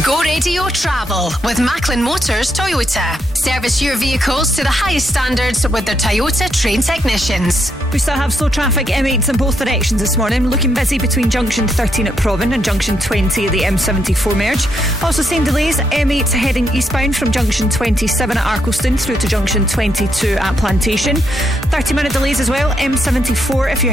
Go Radio Travel with Macklin Motors Toyota. Service your vehicles to the highest standards with their Toyota trained technicians. We still have slow traffic M8s in both directions this morning, looking busy between junction 13 at Provan and junction 20 at the M74 merge. Also seeing delays, M8 heading eastbound from junction 27 at Arkleston through to junction 22 at Plantation. 30 minute delays as well, M74 if you're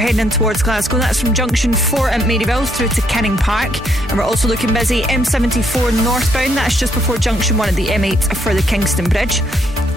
heading in towards Glasgow. That's from junction 4 at Maryville through to Kinning Park. And we're also looking busy M74 northbound, that's just before junction 1 at the M8 for the Kingston Bridge.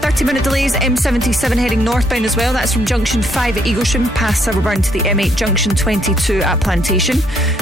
30 minute delays, M77 heading northbound as well. That's from junction 5 at Eaglesham past Silverburn to the M8 junction 22 at Plantation.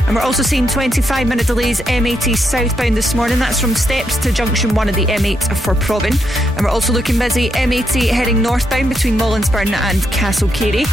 And we're also seeing 25 minute delays M80 southbound this morning. That's from Stepps to junction 1 of the M8 for Provan. And we're also looking busy M80 heading northbound between Mollinsburn and Castlecary.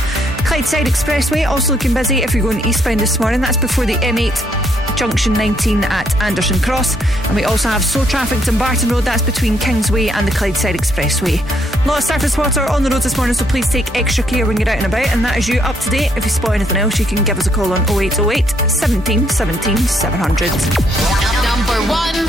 Clydeside Expressway also looking busy if you're going eastbound this morning. That's before the M8 junction 19 at Anderston Cross. And we also have slow traffic to Barton Road, that's between Kingsway and the Clydeside Expressway. A lot of surface water on the roads this morning, so please take extra care when you're out and about. And that is you up to date. If you spot anything else, you can give us a call on 0808 17 17 700. Number one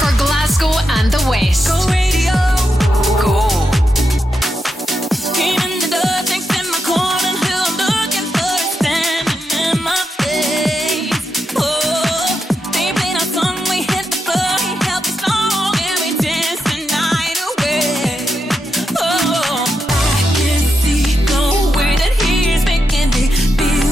for Glasgow and the West.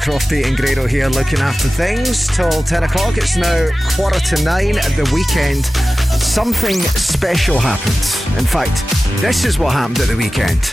Crofty and Grado here looking after things till 10 o'clock. It's now quarter to nine at the weekend. Something special happened. In fact, this is what happened at the weekend.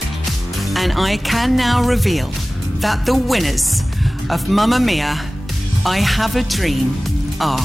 And I can now reveal that the winners of Mamma Mia, I Have a Dream are.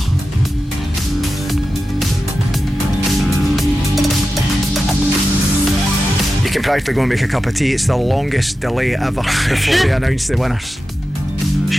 You can practically go and make a cup of tea. It's the longest delay ever before they announce the winners.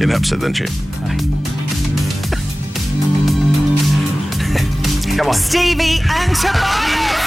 She nips it, didn't she? Come on. Stevie and Tobias!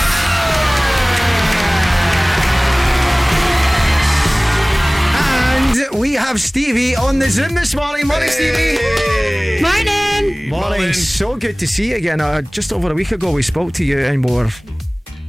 And we have Stevie on the Zoom this morning. Morning, Stevie. Morning. Morning. So good to see you again. Uh, just over a week ago, we spoke to you and we were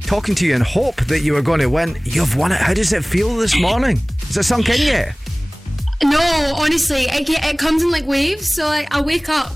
talking to you in hope that you were going to win. You've won it. How does it feel this morning? Is it sunk in yet? No, honestly, it, get, it comes in like waves. So like, I'll wake up,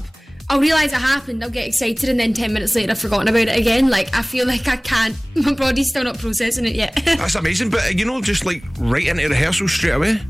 I'll realise it happened, I'll get excited, and then 10 minutes later I've forgotten about it again. Like, I feel like I can't, my body's still not processing it yet. That's amazing, but you know, just like right into rehearsal straight away.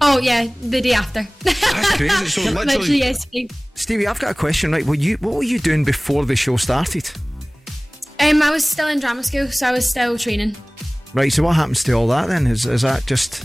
oh, yeah, the day after. That's crazy. So literally, Literally yesterday. Stevie, I've got a question. Right, were you what were you doing before the show started? Um, I was still in drama school, so I was still training. Right, so what happens to all that then? Is is that just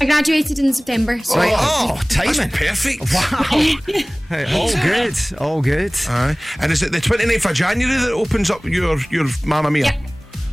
I graduated in September. So Right. Oh, timing. That's perfect. Wow. Hey, all good, all good. Aye. And is it the 29th of January that opens up your your Mamma Mia?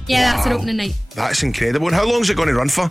Yeah, that's an Wow. opening night. That's incredible. And how long is it going to run for?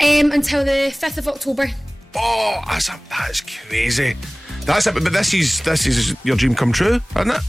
Um, until the 5th of October. Oh, that's a, that's crazy. That's a, but this is this is your dream come true, isn't it?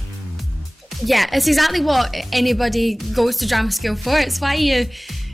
Yeah, it's exactly what anybody goes to drama school for. It's why you.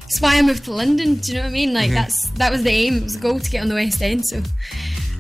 It's why I moved to London. Do you know what I mean? Like Mm-hmm. Mhm. that's that was the aim. It was a goal to get on the West End. So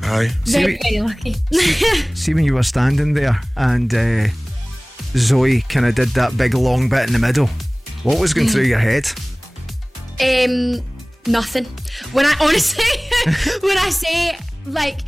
Aye. very very lucky. See when you were standing there and uh, Zoe kind of did that big long bit in the middle. What was going Mm. through your head? Um, nothing. When I honestly, when I say like,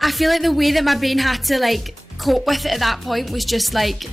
I feel like the way that my brain had to like cope with it at that point was just like,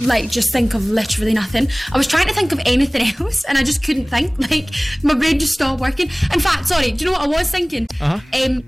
like just think of literally nothing. I was trying to think of anything else, and I just couldn't think. Like my brain just stopped working. In fact, sorry. Do you know what I was thinking? Uh-huh. Um,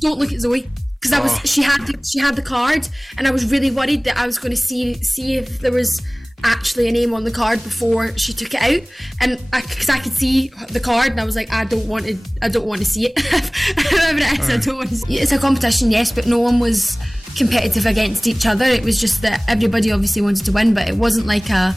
don't look at Zoe. Because I was, Oh. she had, the, she had the card, and I was really worried that I was going to see, see if there was actually a name on the card before she took it out, and because I, could see the card, and I was like, I don't want to, I don't want to see it. Whoever it is, I don't want to see it. It's a competition, yes, but no one was competitive against each other. It was just that everybody obviously wanted to win, but it wasn't like a,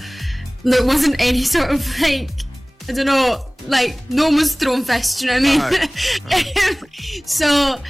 there wasn't any sort of like, I don't know, like no one was throwing fists. Do you know what I mean? Um, so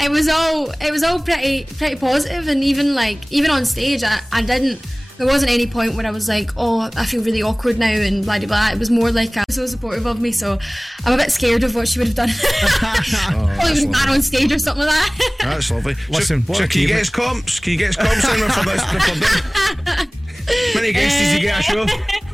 it was all it was all pretty pretty positive and even like even on stage I, I didn't there wasn't any point where I was like oh I feel really awkward now and blah blah blah it was more like uh, so supportive of me so I'm a bit scared of what she would have done probably would have got on stage or something like that That's lovely. Listen, so, what so a can you get his comps? Can you get his comps Simon, for this? For this? Many guests did you get a show?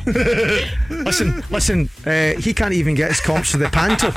listen, listen. Uh, he can't even get his comps for the panto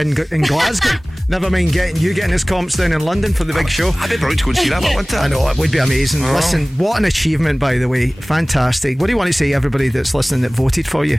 in, in Glasgow. Never mind getting you getting his comps down in London for the big show. I'd be brilliant to go and see that, but wouldn't it? I know it would be amazing. Oh. Listen, what an achievement, by the way. Fantastic. What do you want to say, to everybody that's listening that voted for you?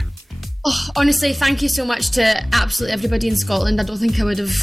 Oh, honestly, thank you so much to absolutely everybody in Scotland. I don't think I would have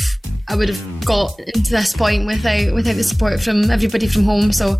I would have got into this point without without the support from everybody from home. So,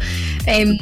um,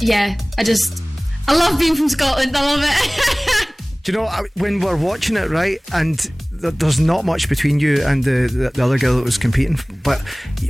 yeah, I just I love being from Scotland. I love it. Do you know when we're watching it, right? And th- there's not much between you and the, the the other girl that was competing, but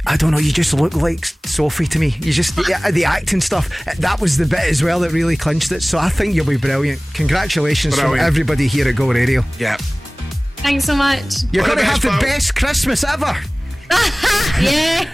I don't know. You just look like Sophie to me. You just the, the acting stuff. That was the bit as well that really clinched it. So I think you'll be brilliant. Congratulations from everybody here at Go Radio. Yeah. Thanks so much. You're All going to have the pal. best Christmas ever. yeah.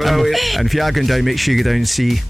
And, and if you are going down, make sure you go down and see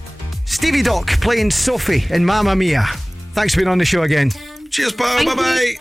Stevie Doc playing Sophie in Mamma Mia. Thanks for being on the show again. Cheers, pal. Bye bye.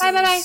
Bye bye bye.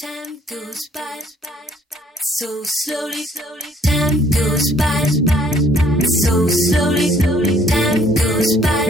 Time goes by so slowly. Time goes by so slowly. Time goes by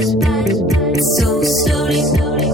so slowly.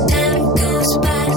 Time goes by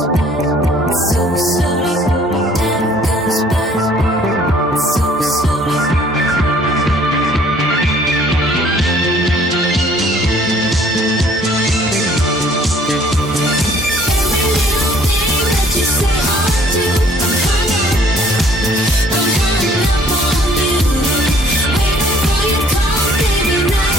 so slowly.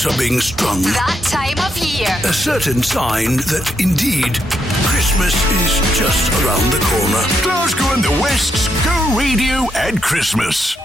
And lights are being strung. That time of year. A certain sign that indeed Christmas is just around the corner. Glasgow and the West's Go Radio at Christmas.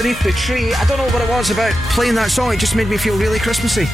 Underneath the tree. I don't know what it was about playing that song. It just made me feel really Christmassy.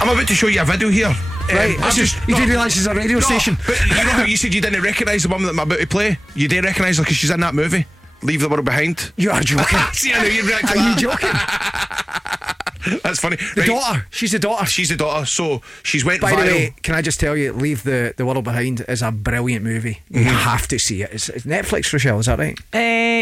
I'm about to show you a video here. Right, Um, this is- you did realise it's a radio No, station. But you know how you said you didn't recognise the woman that I'm about to play? You did recognise her because she's in that movie. Leave the world behind. You are joking. See, I know you'd react to Are you joking? That's funny. The daughter. She's the daughter. She's the daughter. So she's went By viral. the way, can I just tell you, Leave the, the World Behind is a brilliant movie. You Mhm. have to see it. It's, it's Netflix, Rochelle, is that right? Uh,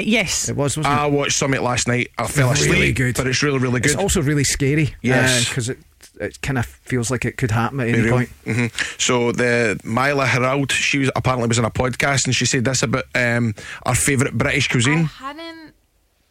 yes. It was, wasn't I it? watched Summit last night. I fell asleep. Really good. But it's really, really good. It's also really scary. Yes. Because it, it kind of feels like it could happen at any real. point. hmm So the Myha'la Herrold, she was apparently was on a podcast and she said this about um, our favourite British cuisine. I hadn't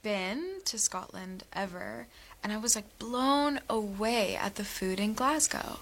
been to Scotland ever, and I was like blown away at the food in Glasgow.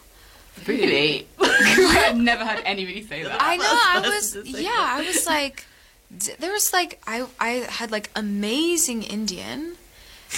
Really? I've never had anybody say that. I know. I was yeah. I was like, d- there was like I I had like amazing Indian,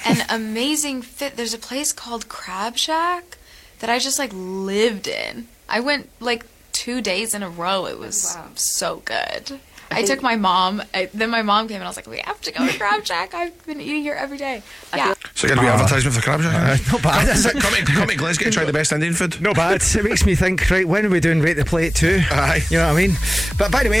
and amazing fit. There's a place called Crab Shack that I just like lived in. I went like two days in a row. It oh, was so good. I took my mom. I, then my mom came and I was like, "We have to go to Crab Shack. I've been eating here every day." Yeah. So going to be advertisement for Crab Shack? Uh, not bad, is it? Come to, come to Glasgow to try the best Indian food. No bad. It makes me think, right, when are we doing Rate the Plate too? Aye. You know what I mean? But by the way,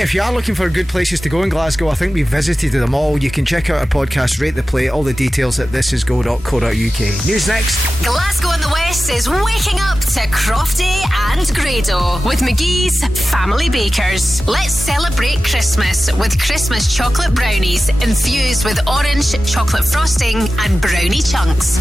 if you are looking for good places to go in Glasgow, I think we've visited them all. You can check out our podcast, Rate the Plate, all the details at thisisgo.co.uk. News next. Glasgow in the West is waking up to Crofty and Grado with McGhee's Family Bakers. Let's celebrate Christmas with Christmas chocolate brownies infused with orange chocolate frosting and brownie chunks.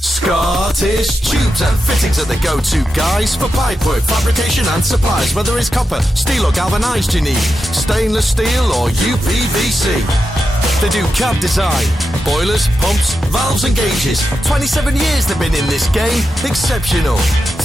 Scottish tubes and fittings are the go-to guys for pipework, fabrication and supplies. Whether it's copper, steel or galvanised you need, stainless steel or UPVC. They do CAD design, boilers, pumps, valves and gauges. 27 years they've been in this game, exceptional,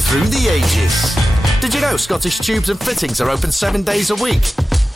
through the ages. Did you know Scottish Tubes and Fittings are open seven days a week?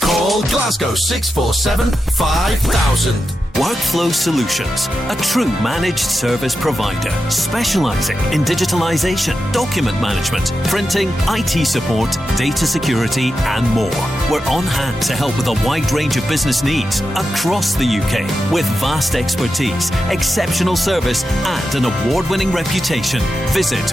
Call Glasgow 647 5000. Workflow Solutions, a true managed service provider specializing in digitalization, document management, printing, IT support, data security, and more. We're on hand to help with a wide range of business needs across the UK with vast expertise, exceptional service, and an award winning reputation. Visit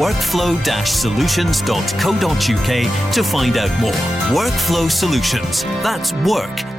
workflow solutions.co.uk to find out more. Workflow Solutions. That's work,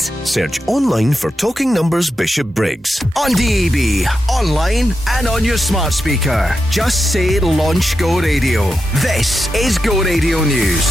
Search online for Talking Numbers Bishopbriggs. On DAB, online, and on your smart speaker. Just say Launch Go Radio. This is Go Radio News.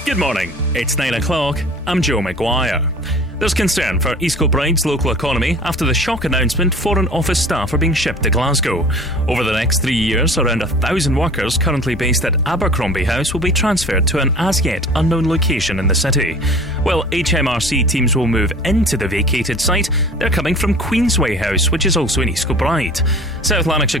Good morning. It's 9 o'clock. I'm Joe McGuire. There's concern for East Kilbride's local economy after the shock announcement Foreign Office staff are being shipped to Glasgow. Over the next three years, around a thousand workers currently based at Abercrombie House will be transferred to an as yet unknown location in the city. While HMRC teams will move into the vacated site, they're coming from Queensway House, which is also in East Kilbride. South Lanarkshire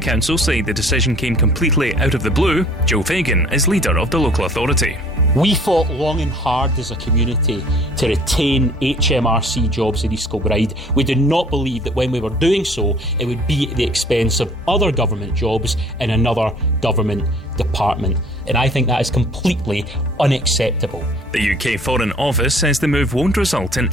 Council say the decision came completely out of the blue. Joe Fagan is leader of the local authority. We fought long and hard as a community to retain HMRC jobs in East Kilbride. We did not believe that when we were doing so, it would be at the expense of other government jobs in another government department. And I think that is completely unacceptable. The UK Foreign Office says the move won't result in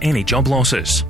any job losses.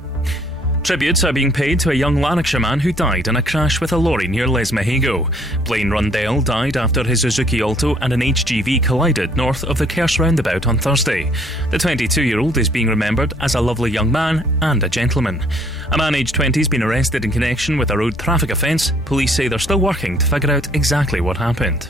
Tributes are being paid to a young Lanarkshire man who died in a crash with a lorry near Les Lesmahagow. Blaine Rundell died after his Suzuki Alto and an HGV collided north of the Kerse roundabout on Thursday. The 22 year old is being remembered as a lovely young man and a gentleman. A man aged 20 has been arrested in connection with a road traffic offence. Police say they're still working to figure out exactly what happened.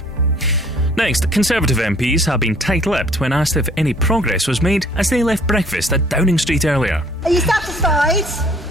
Next, Conservative MPs have been tight lipped when asked if any progress was made as they left breakfast at Downing Street earlier. Are you satisfied?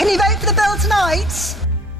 Can you vote for the bill tonight?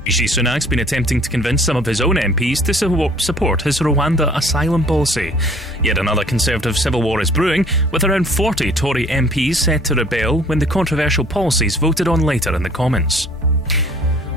Rishi Sunak's been attempting to convince some of his own MPs to su- support his Rwanda asylum policy. Yet another Conservative civil war is brewing, with around 40 Tory MPs set to rebel when the controversial policies voted on later in the Commons.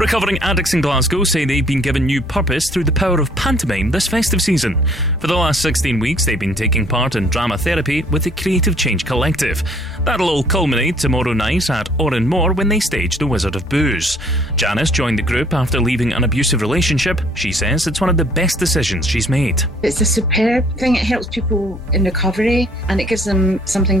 Recovering addicts in Glasgow say they've been given new purpose through the power of pantomime this festive season. For the last 16 weeks, they've been taking part in drama therapy with the Creative Change Collective. That'll all culminate tomorrow night at Òran Mór when they stage The Wizard of Booze. Janice joined the group after leaving an abusive relationship. She says it's one of the best decisions she's made. It's a superb thing. It helps people in recovery and it gives them something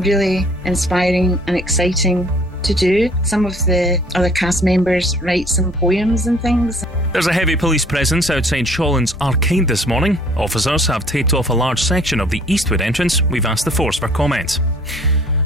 really inspiring and exciting to do. Some of the other cast members write some poems and things. There's a heavy police presence outside Shawlands Arcade this morning. Officers have taped off a large section of the Eastwood entrance. We've asked the force for comment.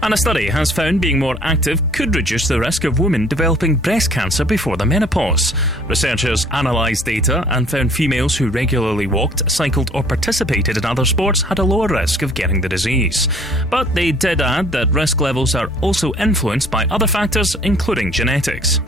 And a study has found being more active could reduce the risk of women developing breast cancer before the menopause. Researchers analysed data and found females who regularly walked, cycled, or participated in other sports had a lower risk of getting the disease. But they did add that risk levels are also influenced by other factors, including genetics.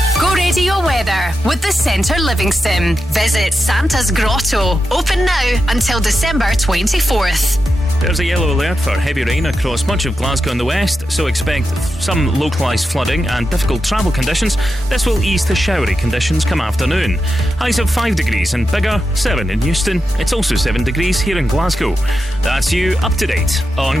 Go Radio Weather with the Centre Livingston. Visit Santa's Grotto. Open now until December 24th. There's a yellow alert for heavy rain across much of Glasgow in the west, so expect some localised flooding and difficult travel conditions. This will ease to showery conditions come afternoon. Highs of 5 degrees in Biggar, 7 in Euston. It's also 7 degrees here in Glasgow. That's you up to date on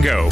Go.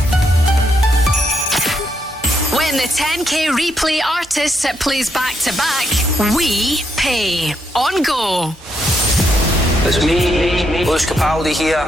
When the 10k replay artist plays back to back, we pay. On Go. It's me, Lewis Capaldi here.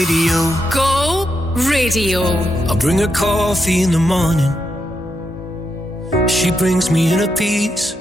Go radio. Go Radio. I bring her coffee in the morning. She brings me in a piece.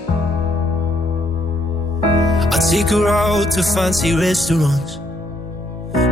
I take her out to fancy restaurants.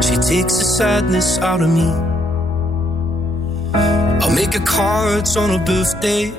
She takes the sadness out of me. I make her cards on her birthday.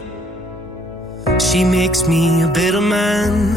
She makes me a better man.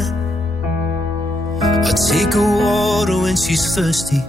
I take her water when she's thirsty.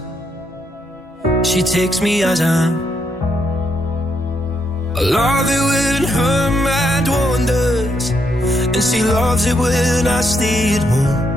She takes me as I am. I love it when her mind wanders, and she loves it when I stay at home.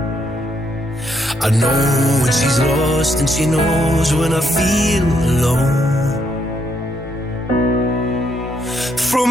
I know when she's lost, and she knows when I feel alone. From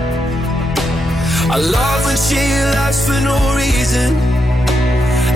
I love when she laughs for no reason,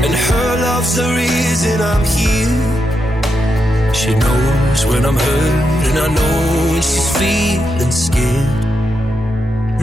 and her love's the reason I'm here. She knows when I'm hurt, and I know when she's feeling scared.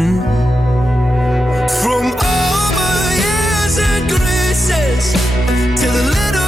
Mm. From all my years and graces to the little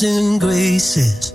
and graces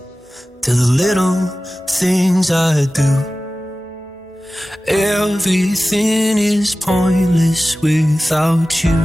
to the little things I do. Everything is pointless without you.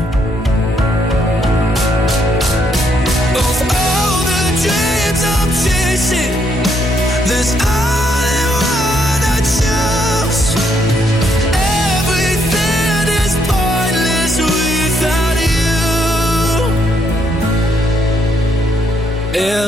There's only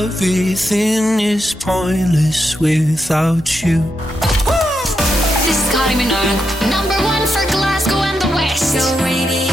Everything is pointless without you. This is Kylie Minogue. Number one for Glasgow and the West.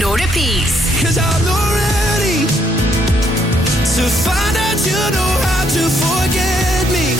Nor. Cause I'm not ready to find out you know how to forget me.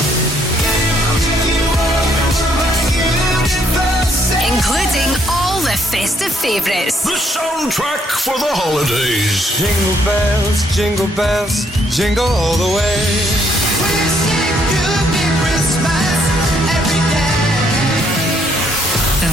Including all the festive favourites. The soundtrack for the holidays. Jingle bells, jingle bells, jingle all the way.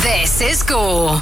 This is Gore.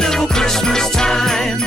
wonderful Christmas time.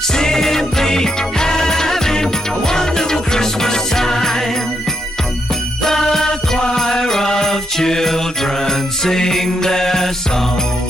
Simply having a wonderful Christmas time. The choir of children sing their song.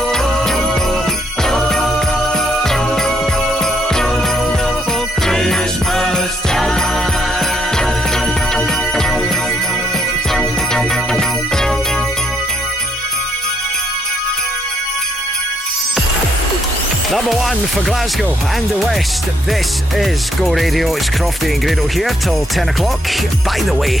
And the West. This is Go Radio. It's Crofty and Grado here till 10 o'clock. By the way,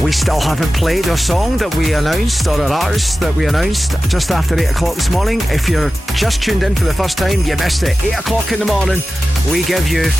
we still haven't played our song that we announced, or our artist that we announced just after 8 o'clock this morning. If you're just tuned in for the first time, you missed it. 8 o'clock in the morning, we give you.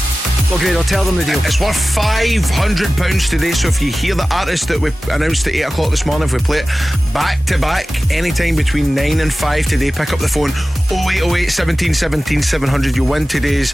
Grado, tell them the deal. It's worth £500 today, so if you hear the artist that we announced at 8 o'clock this morning, if we play it back to back, anytime between 9 and 5 today, pick up the phone 0808 17 17 700. You'll win today's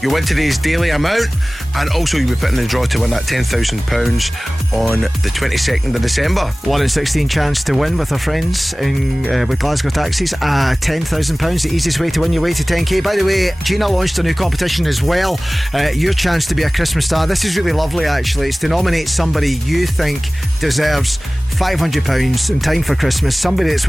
You'll win today's daily amount, and also you'll be putting in the draw to win that £10,000 on the 22nd of December. 1 in 16 chance to win with our friends in uh, with Glasgow Taxis. Uh, £10,000, the easiest way to win your way to 10k. By the way, Gina launched a new competition as well. Uh, your chance to be a Christmas star. This is really lovely, actually. It's to nominate somebody you think deserves £500 in time for Christmas. Somebody that's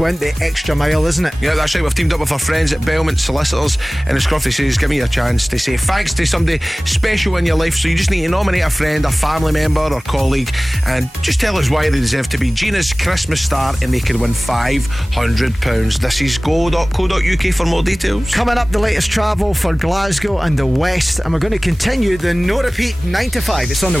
went the extra mile, isn't it? Yeah, that's right. We've teamed up with our friends at Belmont Solicitors, and as Scruffy says, give me a chance to say thanks to somebody special in your life. So you just need to nominate a friend, a family member, or colleague, and just tell us why they deserve to be Gina's Christmas star, and they can win £500. This is go.co.uk for more details. Coming up, the latest travel for Glasgow and the West, and we're going to continue the no repeat 9 to 5. It's on the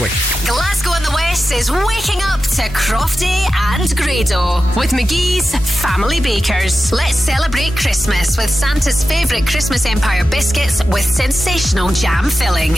way. Glasgow and the West is waking up to Crofty and Grado with McGhee's Family Bakers. Let's celebrate Christmas with Santa's favourite Christmas Empire biscuits with sensational jam filling.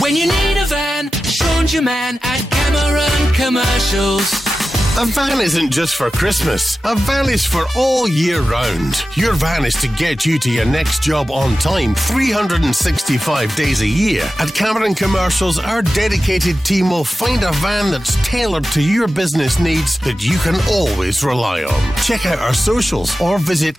When you need a van, Sean's your man at Cameron Commercials. A van isn't just for Christmas. A van is for all year round. Your van is to get you to your next job on time 365 days a year. At Cameron Commercials, our dedicated team will find a van that's tailored to your business needs that you can always rely on. Check out our socials or visit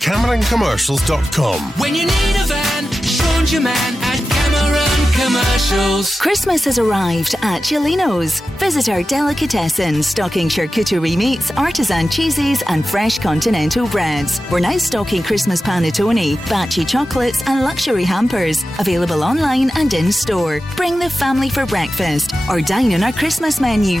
CameronCommercials.com. When you need a van, Sean's your man at Cameron Commercials. Christmas has arrived at Celino's. Visit our delicatessen stocking charcuterie meats, artisan cheeses, and fresh continental breads. We're now stocking Christmas panettone, Baci chocolates, and luxury hampers. Available online and in store. Bring the family for breakfast or dine on our Christmas menu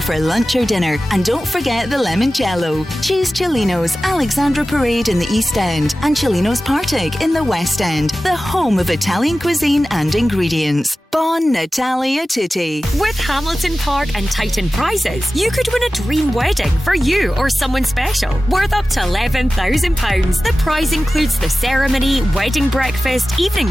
for lunch or dinner. And don't forget the limoncello. Choose Celino's, Alexandra Parade in the East End, and Celino's Partick in the West End, the home of Italian cuisine and ingredients. Bon Natalia Tutti. With Hamilton Park and Titan prizes, you could win a dream wedding for you or someone special, worth up to £11,000. The prize includes the ceremony, wedding breakfast, evening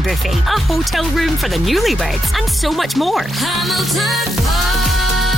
buffet, a hotel room for the newlyweds, and so much more. Hamilton Park.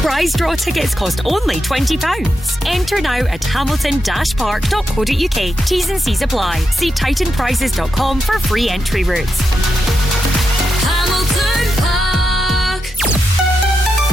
Prize draw tickets cost only £20. Enter now at hamilton-park.co.uk. T's and C's apply. See titanprizes.com for free entry routes. Hamilton Park.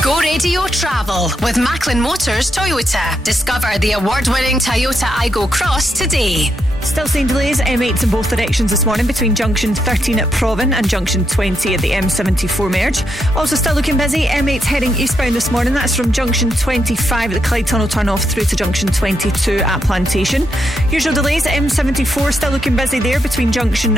Go Radio Travel with Macklin Motors Toyota. Discover the award winning Toyota Aygo X today. Still seeing delays M8s in both directions this morning between junction 13 at Provan and junction 20 at the M74 merge. Also, still looking busy. M8 heading eastbound this morning. That's from junction 25 at the Clyde Tunnel turn off through to junction 22 at Plantation. Usual delays M74 still looking busy there between junction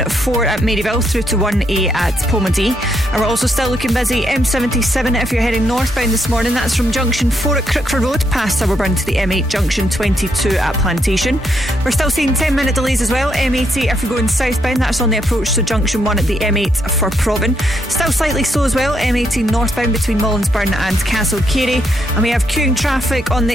4 at Maryville through to 1A at Polmadie. And we're also still looking busy M77 if you're heading northbound this morning. That's from junction 4 at Crookford Road past Sowerburn to the M8 junction 22 at Plantation. We're still seeing 10 minute delays as well. M80 if you're going southbound, that's on the approach to junction 1 at the M8 for Provan. Still slightly slow as well. M80 northbound between Mollinsburn and Castlecary. And we have queuing traffic on the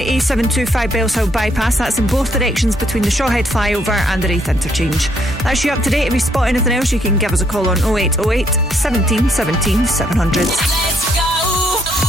A725 Bellshill bypass. That's in both directions between the Shawhead flyover and the Raith interchange. That's you up to date. If you spot anything else, you can give us a call on 0808 17 17 700.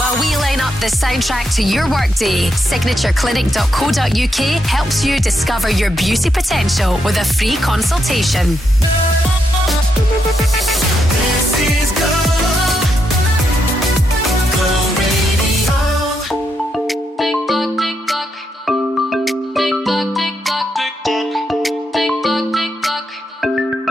While we line up the soundtrack to your workday, signatureclinic.co.uk helps you discover your beauty potential with a free consultation.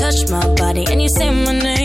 Touch my body and you say my name,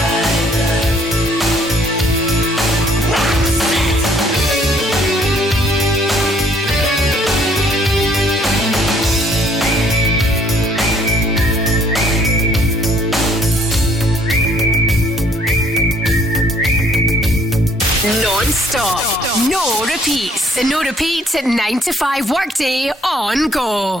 to 9 to 5 workday on Go.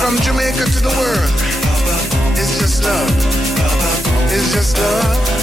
From Jamaica to the world, it's just love is just love.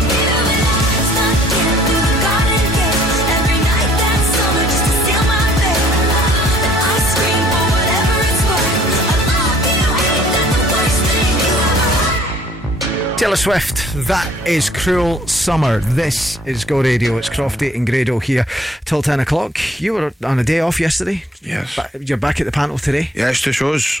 Taylor Swift, that is Cruel Summer. This is Go Radio. It's Crofty and Grado here till 10 o'clock. You were on a day off yesterday. Yes. Ba- You're back at the panel today. Yes, two shows.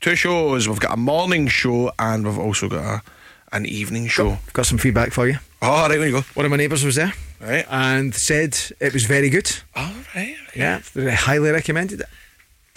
Two shows. We've got a morning show and we've also got a, an evening show. Got some feedback for you. Oh, right, when you go. One of my neighbours was there. Right. And said it was very good. All right. Yeah. They highly recommended it.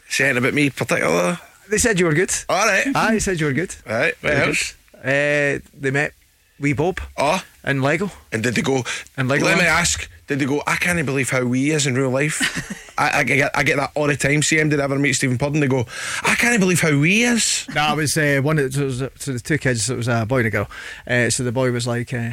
Saying about me particular. They said you were good. All right. They said you were good. Right. What else? Uh, they met Wee Bob. Oh. And Lego. And did they go? And Let Legoland. me ask. Did they go? I can't believe how we is in real life. I, I get I get that all the time. CM did I ever meet Stephen Purdon? They go, I can't believe how we is. No, it was uh, one of the, it was, uh, so the two kids. It was a boy and a girl. Uh, so the boy was like, uh,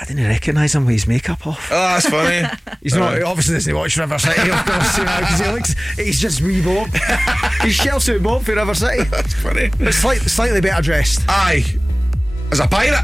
I didn't recognise him with his makeup off. Oh, that's funny. He's not obviously doesn't watch River City, of course, you know, because he looks. He's just wee Bob. he's Shellsuit Bob for River City. That's funny. But slight, slightly better dressed. Aye. As a pirate.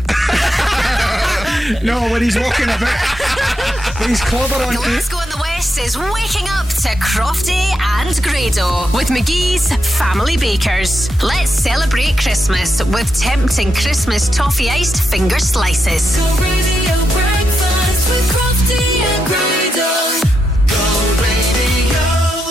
no, when he's walking about with his clobber on. Glasgow and the West is waking up to Crofty and Grado with McGhee's Family Bakers. Let's celebrate Christmas with tempting Christmas toffee iced finger slices. Radio breakfast with Crofty and Grado.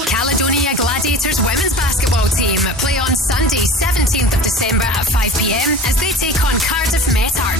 Caledonia Gladiators women's basketball team play on Sunday, 17th of December at 5 pm as they take on Cardiff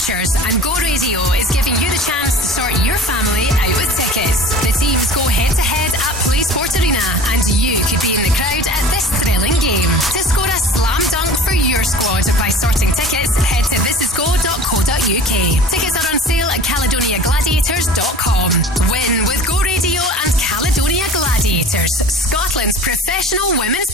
Archers. And Go Radio is giving you the chance to sort your family out with tickets. The teams go head to head at Play Sport Arena, and you could be in the crowd at this thrilling game. To score a slam dunk for your squad by sorting tickets, head to thisisgo.co.uk. Tickets are on sale at caledoniagladiators.com. Win with Go Radio and Caledonia Gladiators, Scotland's professional women's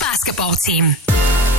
basketball team.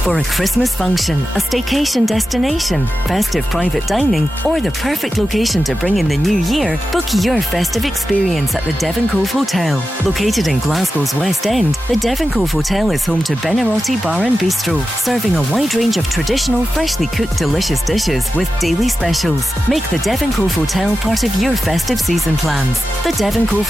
For a Christmas function, a staycation destination, festive private dining, or the perfect location to bring in the new year, book your festive experience at the Devoncove Hotel. Located in Glasgow's West End, the Devoncove Hotel is home to Benarotti Bar and Bistro, serving a wide range of traditional, freshly cooked, delicious dishes with daily specials. Make the Devoncove Hotel part of your festive season plans. The Devoncove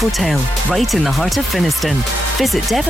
Hotel, right in the heart of Finnieston. Visit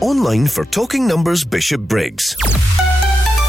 online for Talking Numbers Bishopbriggs.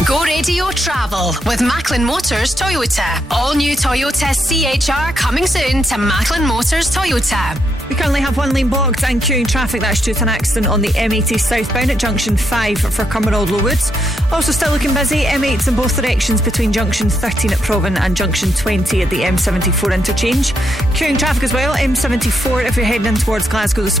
Go Radio Travel with Macklin Motors Toyota. All new Toyota CHR coming soon to Macklin Motors Toyota. We currently have one lane blocked and queuing traffic that's due to an accident on the M80 southbound at junction 5 for Cumbernauld Lowwoods. Also, still looking busy, M8s in both directions between junction 13 at Provan and junction 20 at the M74 interchange. Queuing traffic as well, M74 if you're heading in towards Glasgow this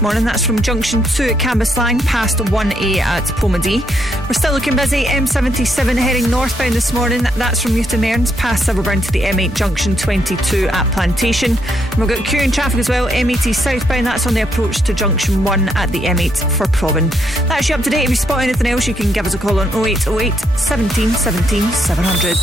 morning. That's from junction 2 at Cambuslang past 1A at Polmadie. We're still looking busy, M77 heading northbound this morning. That's from Newton Mearns past Silverburn to the M8 junction 22 at Plantation. And we've got queuing traffic as well, M80 southbound. That's on the approach to junction 1 at the M8 for Provan. That's you up to date. If you spot anything else, you can give us a call on 0808 17 17 700.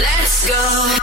Let's go.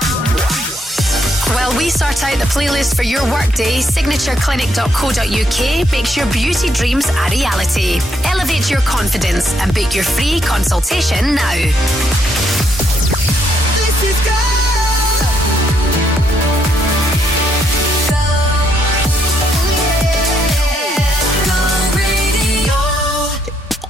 While we sort out the playlist for your workday, signatureclinic.co.uk makes your beauty dreams a reality. Elevate your confidence and book your free consultation now. This is go.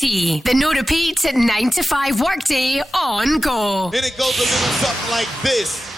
C. The no repeat 9 to 5 workday on go. Then it goes a little something like this.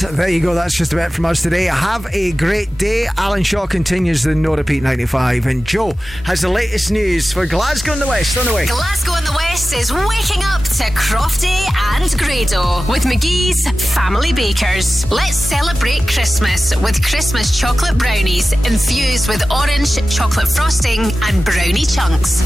There you go, that's just about from us today. Have a great day. Alan Shaw continues the No Repeat 95, and Joe has the latest news for Glasgow and the West. On the way. Glasgow in the West is waking up to Crofty and Grado with McGhee's Family Bakers. Let's celebrate Christmas with Christmas chocolate brownies infused with orange chocolate frosting and brownie chunks.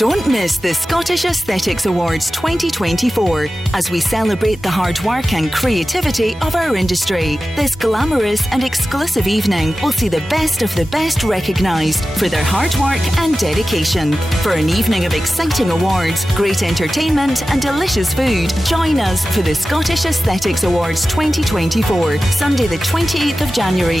Don't miss the Scottish Aesthetics Awards 2024 as we celebrate the hard work and creativity of our industry. This glamorous and exclusive evening will see the best of the best recognised for their hard work and dedication. For an evening of exciting awards, great entertainment, and delicious food, join us for the Scottish Aesthetics Awards 2024, Sunday, the 28th of January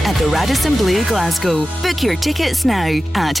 at the Radisson Blu, Glasgow. Book your tickets now at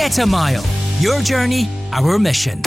Get a Mile. Your journey, our mission.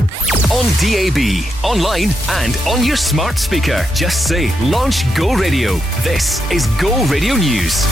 On DAB, online, and on your smart speaker. Just say Launch Go Radio. This is Go Radio News.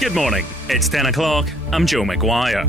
Good morning. It's 10 o'clock. I'm Joe McGuire.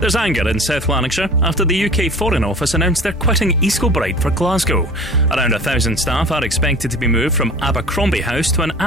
There's anger in South Lanarkshire after the UK Foreign Office announced they're quitting East Kilbride for Glasgow. Around a thousand staff are expected to be moved from Abercrombie House to an